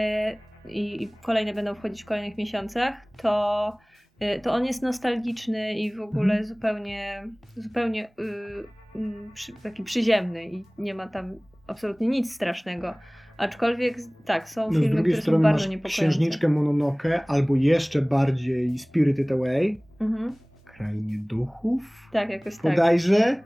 i, kolejne będą wchodzić w kolejnych miesiącach, to, y, to on jest nostalgiczny i w ogóle Mhm. zupełnie, zupełnie y, mm, przy, taki przyziemny i nie ma tam absolutnie nic strasznego. Aczkolwiek tak, są No, filmy, które są bardzo niepokojące. Księżniczkę Mononoke albo jeszcze bardziej Spirited Away, Mhm. Krainie Duchów Tak, jakoś tak. bodajże,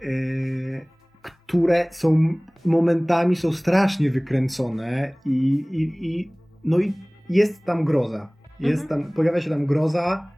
yy, które są momentami są strasznie wykręcone i, i, i no i jest tam groza. Jest Mhm. tam, pojawia się tam groza,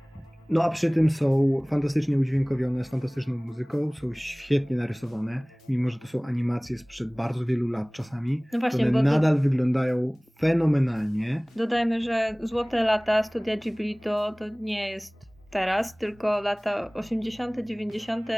no a przy tym są fantastycznie udźwiękowione, z fantastyczną muzyką, są świetnie narysowane, mimo że to są animacje sprzed bardzo wielu lat czasami. No właśnie, one bo nadal wyglądają fenomenalnie. dodajmy, że złote lata studia Ghibli to, to nie jest teraz, tylko lata 80., 90.,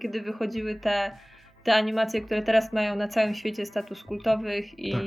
kiedy wychodziły te, te animacje, które teraz mają na całym świecie status kultowych i Tak.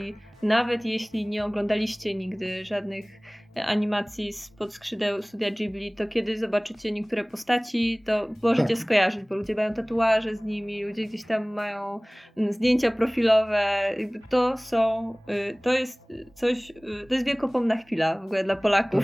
nawet jeśli nie oglądaliście nigdy żadnych animacji spod skrzydeł studia Ghibli, to kiedy zobaczycie niektóre postaci, to możecie Tak. skojarzyć, bo ludzie mają tatuaże z nimi, ludzie gdzieś tam mają mm, zdjęcia profilowe, to są, y, to jest coś, y, to jest wiekopomna chwila w ogóle dla Polaków.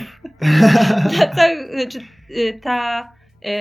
Ta, ta, czy, y, ta,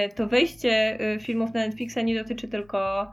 y, to wejście y, filmów na Netflixa nie dotyczy tylko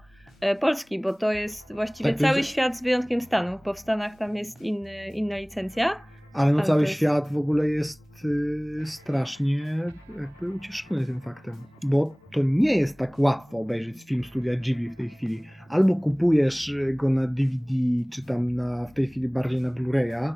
y, Polski, bo to jest właściwie Tak, cały jest- świat z wyjątkiem Stanów, bo w Stanach tam jest inny, inna licencja. Ale no Ale cały jest- świat w ogóle jest y, strasznie jakby ucieszony tym faktem. Bo to nie jest tak łatwo obejrzeć film studia Ghibli w tej chwili. Albo kupujesz y, go na DVD, czy tam na, w tej chwili bardziej na Blu-raya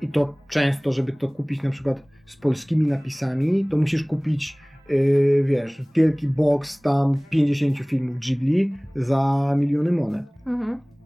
i to często, żeby to kupić na przykład z polskimi napisami, to musisz kupić y, wiesz, wielki box tam 50 filmów Ghibli za miliony monet.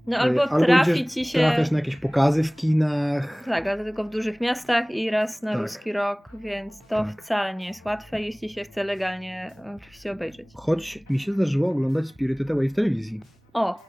No Y, albo, trafi idziesz- ci się... Trafiasz na jakieś pokazy w kinach, Tak, ale tylko w dużych miastach i raz na Tak. ruski rok, więc to Tak. wcale nie jest łatwe, jeśli się chce legalnie e, oczywiście obejrzeć. Choć mi się zdarzyło oglądać Spirited Away w telewizji. O,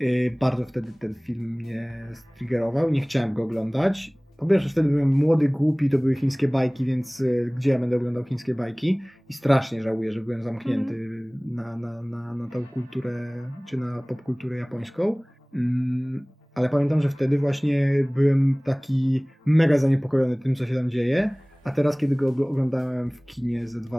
Yy, bardzo wtedy ten film mnie striggerował, nie chciałem go oglądać. Po pierwsze, wtedy byłem młody, głupi, to były chińskie bajki, więc yy, gdzie ja będę oglądał chińskie bajki? I strasznie żałuję, że byłem zamknięty na, na, na, na tą kulturę, czy na popkulturę japońską. Mm, ale pamiętam, że wtedy właśnie byłem taki mega zaniepokojony tym, co się tam dzieje. A teraz, kiedy go ogl- oglądałem w kinie ze dwa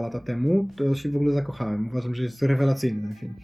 lata temu, to się w ogóle zakochałem. Uważam, że jest rewelacyjny ten film.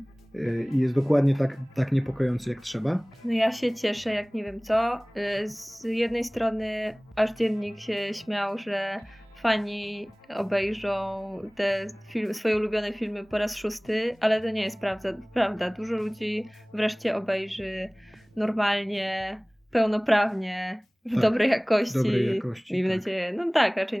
Yy, I jest dokładnie tak, tak niepokojący, jak trzeba. no ja się cieszę, jak nie wiem co. Y, Z jednej strony aż dziennik się śmiał, że fani obejrzą te film, swoje ulubione filmy po raz szósty, ale to nie jest prawda. prawda. Dużo ludzi wreszcie obejrzy normalnie, pełnoprawnie, w Tak, dobrej jakości. dobrej jakości, Miejmy tak. nadzieję. No tak, raczej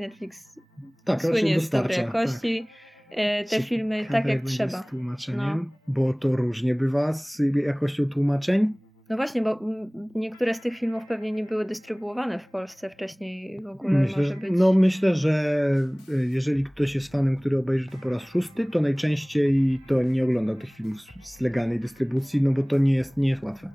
Netflix Tak, słynie z dobrej jakości. e, Te tak. filmy tak jak będzie trzeba. Z tłumaczeniem, No. bo to różnie bywa z jakością tłumaczeń. No właśnie, bo mm, niektóre z tych filmów pewnie nie były dystrybuowane w Polsce wcześniej w ogóle Myślę, może że, być. no myślę, że y, jeżeli ktoś jest fanem, który obejrzy to po raz szósty, to najczęściej to nie oglądał tych filmów z, legalnej dystrybucji, no bo to nie jest, nie jest łatwe.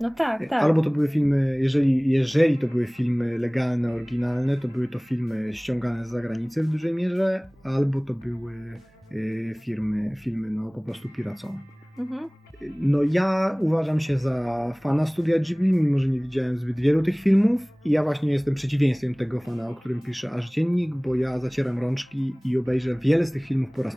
No tak, tak. Albo to były filmy, jeżeli, jeżeli to były filmy legalne, oryginalne, to były to filmy ściągane z zagranicy w dużej mierze, albo to były y, firmy, filmy no, po prostu piracą. Mhm. No ja uważam się za fana studia Ghibli, mimo że nie widziałem zbyt wielu tych filmów i ja właśnie jestem przeciwieństwem tego fana, o którym pisze aż dziennik, bo ja zacieram rączki i obejrzę wiele z tych filmów po raz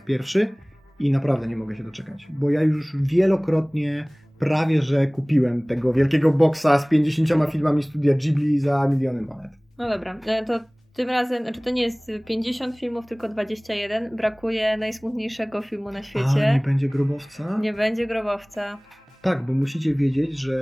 pierwszy i naprawdę nie mogę się doczekać, bo ja już wielokrotnie prawie że kupiłem tego wielkiego boksa z 50 filmami studia Ghibli za miliony monet. No dobra, e, to tym razem, znaczy to nie jest 50 filmów, tylko 21. Brakuje najsmutniejszego filmu na świecie. A, nie będzie grobowca? Nie będzie grobowca. Tak, bo musicie wiedzieć, że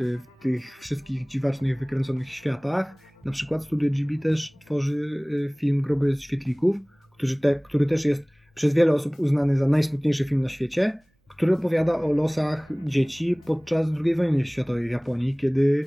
y, w tych wszystkich dziwacznych, wykręconych światach, na przykład Studio Ghibli też tworzy y, film Groby z świetlików, który, te, który też jest przez wiele osób uznany za najsmutniejszy film na świecie, który opowiada o losach dzieci podczas II wojny światowej w Japonii, kiedy,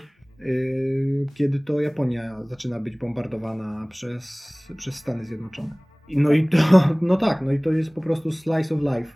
kiedy to Japonia zaczyna być bombardowana przez, przez Stany Zjednoczone. No i to, no tak, no i to jest po prostu slice of life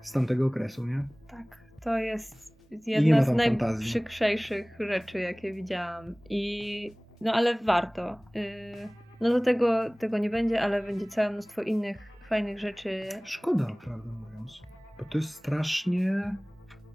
z tamtego okresu, nie? Tak, to jest jedna z najprzykrzejszych rzeczy, jakie widziałam. I no ale warto. Yy, no do tego, tego nie będzie, ale będzie całe mnóstwo innych fajnych rzeczy. Szkoda, prawdę mówiąc. Bo to jest strasznie.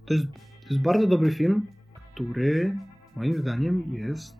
To jest, to jest bardzo dobry film, który moim zdaniem jest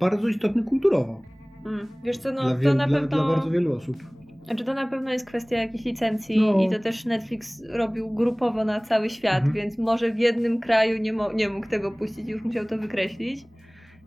bardzo istotny kulturowo. Mm. Wiesz co, no dla, to na dla, pewno. dla bardzo wielu osób. Znaczy to na pewno jest kwestia jakichś licencji No. i to też Netflix robił grupowo na cały świat, Mhm. więc może w jednym kraju nie, mo- nie mógł tego puścić, już musiał to wykreślić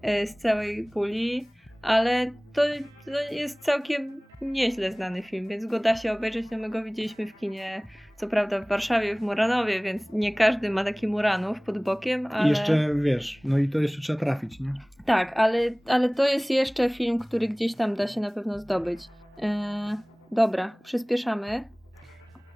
e, z całej puli, ale to, to jest całkiem nieźle znany film, więc go da się obejrzeć, no my go widzieliśmy w kinie, co prawda w Warszawie, w Muranowie, więc nie każdy ma taki Muranów pod bokiem, ale... I jeszcze wiesz, no i to jeszcze trzeba trafić, nie? Tak, ale, ale to jest jeszcze film, który gdzieś tam da się na pewno zdobyć. E, dobra, przyspieszamy.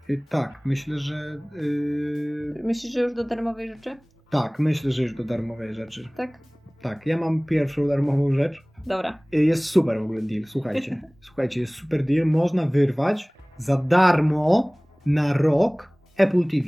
Y, Tak, myślę, że. y, Myślisz, że już do darmowej rzeczy? tak, myślę, że już do darmowej rzeczy. Tak? Tak, ja mam pierwszą darmową rzecz. Dobra. Y, Jest super w ogóle deal, słuchajcie. Słuchajcie, jest super deal. Można wyrwać za darmo na rok Apple TV.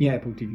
Nie Apple TV.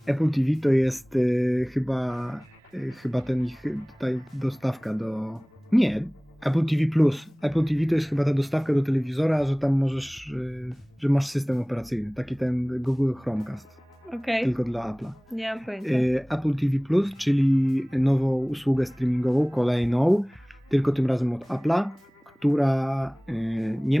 Apple TV to jest y, chyba, y, chyba ten ich tutaj dostawka do. Nie, Apple TV Plus. Apple TV to jest chyba ta dostawka do telewizora, że tam możesz, y, że masz system operacyjny. Taki ten Google Chromecast, Okej. tylko dla Apple'a. Nie mam pojęcia. Y, Apple TV Plus, czyli nową usługę streamingową, kolejną, tylko tym razem od Apple'a, która y, nie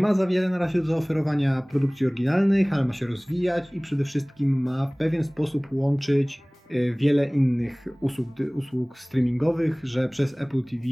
ma za wiele na razie do zaoferowania produkcji oryginalnych, ale ma się rozwijać i przede wszystkim ma w pewien sposób łączyć y, wiele innych usług, usług streamingowych, że przez Apple TV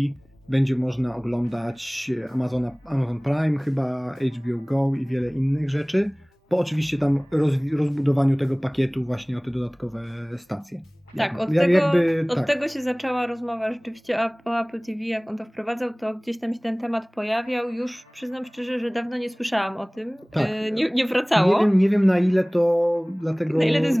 będzie można oglądać Amazona, Amazon Prime, chyba HBO Go i wiele innych rzeczy. Po oczywiście tam rozwi- rozbudowaniu tego pakietu właśnie o te dodatkowe stacje. tak, od, tego, jakby od tak. tego się zaczęła rozmowa rzeczywiście o, o Apple TV, jak on to wprowadzał, to gdzieś tam się ten temat pojawiał. Już przyznam szczerze, że dawno nie słyszałam o tym. Tak. E, nie, nie wracało. Nie wiem, nie wiem na ile to dlatego. Na ile to jest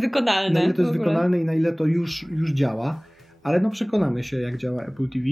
wykonalne. na ile to jest wykonalne i na ile to już, już działa, ale no przekonamy się, jak działa Apple TV.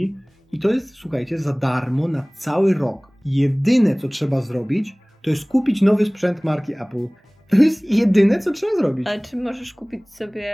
I to jest, słuchajcie, za darmo na cały rok. Jedyne, co trzeba zrobić, to jest kupić nowy sprzęt marki Apple. To jest jedyne, co trzeba zrobić. Ale czy możesz kupić sobie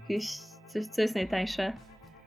jakieś coś, co jest najtańsze?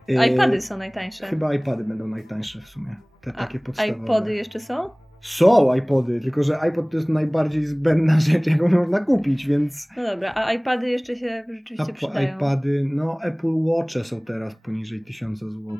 Yy, iPady są najtańsze. Chyba iPady będą najtańsze w sumie. Te A takie podstawowe. iPody jeszcze są? Są iPody, tylko że iPod to jest najbardziej zbędna rzecz, jaką można kupić, więc No dobra, a iPady jeszcze się rzeczywiście App- przydają. iPady, no Apple Watche są teraz poniżej 1000 zł,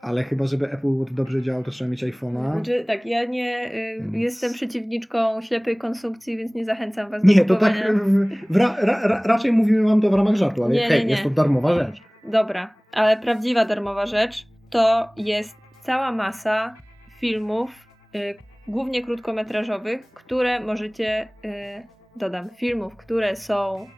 ale chyba żeby Apple dobrze działał, to trzeba mieć iPhone'a. Znaczy, tak, ja nie y, Więc- jestem przeciwniczką ślepej konsumpcji, więc nie zachęcam was do Nie, to tak w, w, ra, ra, ra, raczej mówimy wam to w ramach żartu, ale Nie, nie, hej, nie. jest to darmowa rzecz. Dobra, ale prawdziwa darmowa rzecz to jest cała masa filmów, y, głównie krótkometrażowych, które możecie, y, dodam, filmów, które są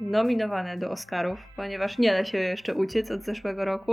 nominowane do Oscarów, ponieważ nie da się jeszcze uciec od zeszłego roku.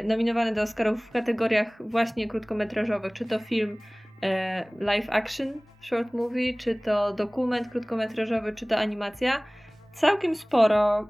Y, nominowane do Oscarów w kategoriach właśnie krótkometrażowych, czy to film y, live action, short movie, czy to dokument krótkometrażowy, czy to animacja. Całkiem sporo y,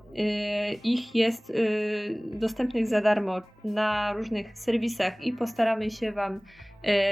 ich jest dostępnych za darmo na różnych serwisach i postaramy się Wam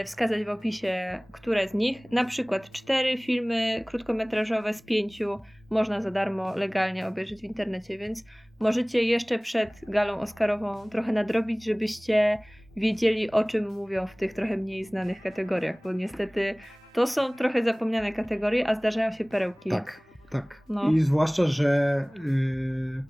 wskazać w opisie, które z nich. Na przykład cztery filmy krótkometrażowe z pięciu można za darmo legalnie obejrzeć w internecie, więc możecie jeszcze przed galą Oscarową trochę nadrobić, żebyście wiedzieli o czym mówią w tych trochę mniej znanych kategoriach, bo niestety To są trochę zapomniane kategorie, a zdarzają się perełki. Tak, tak. No. I zwłaszcza, że y,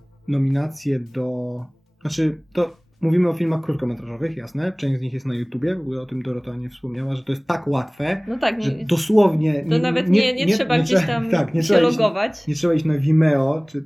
nominacje do. Znaczy, to mówimy o filmach krótkometrażowych, jasne. Część z nich jest na YouTubie, w ogóle o tym Dorota nie wspomniała, że to jest tak łatwe, No tak, że nie, dosłownie. to nawet nie, nie, trzeba gdzieś tam tak, nie się trzeba iść, logować, nie trzeba iść na Vimeo, czy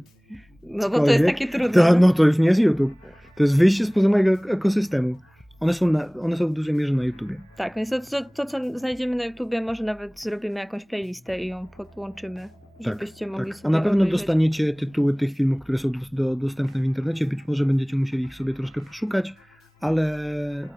no bo to jest takie trudne. to, no to już nie jest YouTube. To jest wyjście spoza mojego ekosystemu. One są, na, one są w dużej mierze na YouTubie. Tak, więc to, to, to, co znajdziemy na YouTubie, może nawet zrobimy jakąś playlistę i ją podłączymy, żebyście mogli Tak. A na pewno obejrzeć. dostaniecie tytuły tych filmów, które są do, do, dostępne w internecie. Być może będziecie musieli ich sobie troszkę poszukać, ale,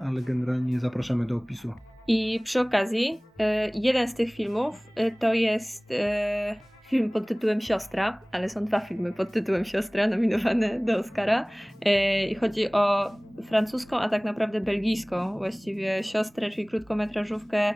ale generalnie zapraszamy do opisu. I przy okazji, e, jeden z tych filmów e, to jest e, film pod tytułem Siostra, ale są dwa filmy pod tytułem Siostra nominowane do Oscara. E, I chodzi o francuską, a tak naprawdę belgijską właściwie siostrę, czyli krótkometrażówkę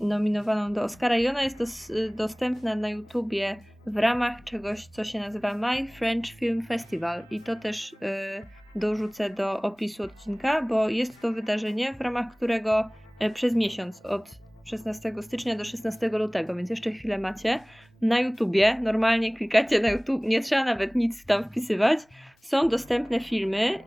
nominowaną do Oscara. I ona jest dos, dostępna na YouTubie w ramach czegoś, co się nazywa My French Film Festival. I to też e, dorzucę do opisu odcinka, bo jest to wydarzenie, w ramach którego e, przez miesiąc od 16 stycznia do 16 lutego, więc jeszcze chwilę macie. Na YouTubie, normalnie klikacie na YouTube, nie trzeba nawet nic tam wpisywać. Są dostępne filmy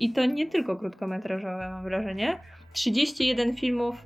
i to nie tylko krótkometrażowe, mam wrażenie. 31 filmów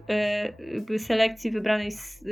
jakby selekcji wybranej z,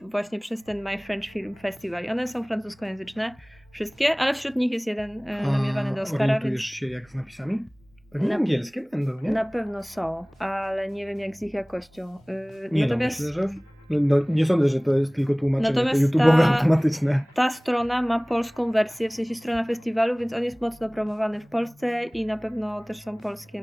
e, właśnie przez ten My French Film Festival. I one są francuskojęzyczne, wszystkie, ale wśród nich jest jeden e, nominowany do Oscara, orientujesz więc się jak z napisami? Pewnie Na- angielskie będą, nie? na pewno są, ale nie wiem jak z ich jakością. Yy, nie natomiast no, myślę, że... No, no, nie sądzę, że to jest tylko tłumaczenie Natomiast to YouTube'owe ta- automatyczne. ta strona ma polską wersję, w sensie strona festiwalu, więc on jest mocno promowany w Polsce i na pewno też są polskie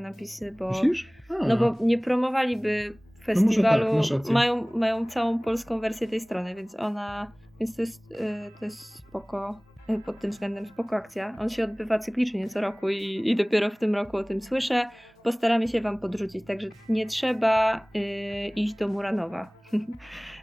napisy, bo Myślisz? A. no bo nie promowaliby tak, festiwalu, masz rację. mają, mają całą polską wersję tej strony, więc ona, więc to jest, yy, to jest spoko, pod tym względem spoko akcja. On się odbywa cyklicznie co roku i, i dopiero w tym roku o tym słyszę. Postaramy się Wam podrzucić, także nie trzeba yy, iść do Muranowa. Yy,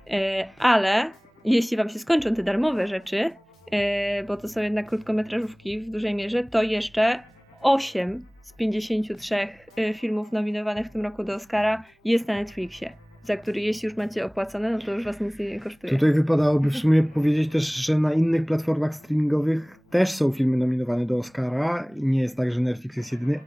ale jeśli Wam się skończą te darmowe rzeczy, yy, bo to są jednak krótkometrażówki w dużej mierze, to jeszcze 8 z 53 y, filmów nominowanych w tym roku do Oscara jest na Netflixie, za który jeśli już macie opłacone, no to już Was nic nie kosztuje. Tutaj wypadałoby w sumie powiedzieć też, że na innych platformach streamingowych też są filmy nominowane do Oscara. I nie jest tak, że Netflix jest jedyny,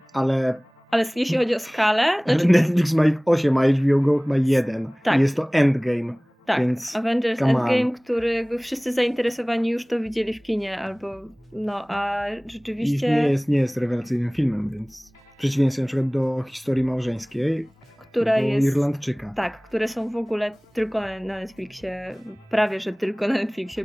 ale, Ale jeśli chodzi o skalę, znaczy, Netflix ma ich 8, a HBO Go ma jeden. Tak. I jest to Endgame. tak, więc Avengers come on. Endgame, który jakby wszyscy zainteresowani już to widzieli w kinie, albo no, a I rzeczywiście, nie jest, nie jest rewelacyjnym filmem, więc w przeciwieństwie na przykład do historii małżeńskiej, która jest... Irlandczyka. Tak, które są w ogóle tylko na, Netflixie, prawie że tylko na Netflixie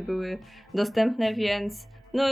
były dostępne, więc no,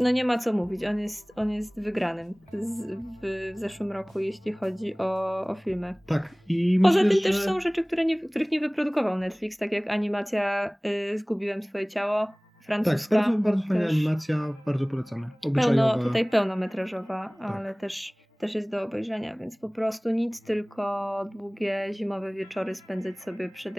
no nie ma co mówić. On jest, on jest wygranym z, w, w zeszłym roku, jeśli chodzi o, o filmy. Tak. I Poza myślę, tym też że... są rzeczy, które nie, których nie wyprodukował Netflix, tak jak animacja y, Zgubiłem swoje ciało, Tak, francuska. bardzo, bardzo fajna animacja, bardzo polecamy. Pełno, Obyczajowa. tutaj pełnometrażowa, Tak. ale też, też jest do obejrzenia, więc po prostu nic, tylko długie zimowe wieczory spędzać sobie przed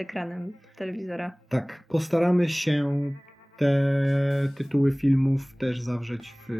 ekranem telewizora. Tak, postaramy się te tytuły filmów też zawrzeć w,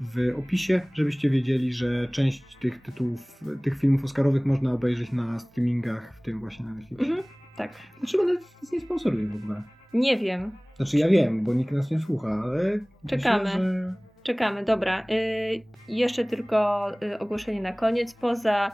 w opisie, żebyście wiedzieli, że część tych tytułów, tych filmów oscarowych można obejrzeć na streamingach, w tym właśnie na Netflixie. Mhm, tak. Dlaczego Netflix nie sponsoruje w ogóle? Nie wiem. Znaczy ja wiem, bo nikt nas nie słucha, ale Czekamy. Myślę, że... Czekamy, dobra. Y, jeszcze tylko y, ogłoszenie na koniec. Poza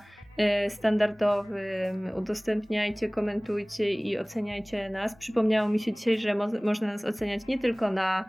y, standardowym udostępniajcie, komentujcie i oceniajcie nas. Przypomniało mi się dzisiaj, że mo- można nas oceniać nie tylko na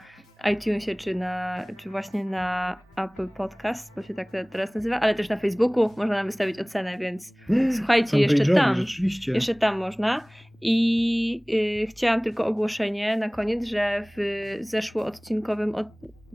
iTunesie czy, na, czy właśnie na Apple Podcast, bo się tak te- teraz nazywa, ale też na Facebooku można nam wystawić ocenę, więc słuchajcie jeszcze tam. Rzeczywiście. Jeszcze tam można. I chciałam tylko ogłoszenie na koniec, że w zeszłoodcinkowym od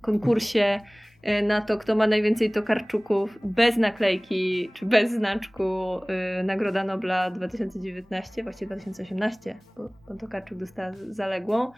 konkursie y, na to, kto ma najwięcej tokarczuków bez naklejki czy bez znaczku y, Nagroda Nobla 2019, właściwie 2018, bo pan Tokarczuk dostała zaległą,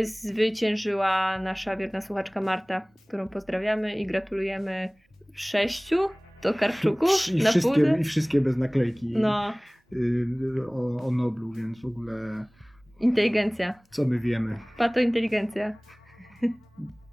y, zwyciężyła nasza wierna słuchaczka Marta, którą pozdrawiamy i gratulujemy sześciu Tokarczuków I na wszystkie. I wszystkie bez naklejki No, y, o, o Noblu, więc w ogóle inteligencja. co my wiemy? Pato inteligencja.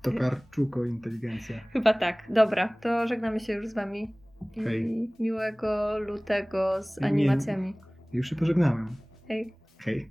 Tokarczuko inteligencja. Chyba tak. Dobra, to żegnamy się już z wami. I Hej. miłego lutego z Nie- animacjami. Już się pożegnałem. Hej. Hej.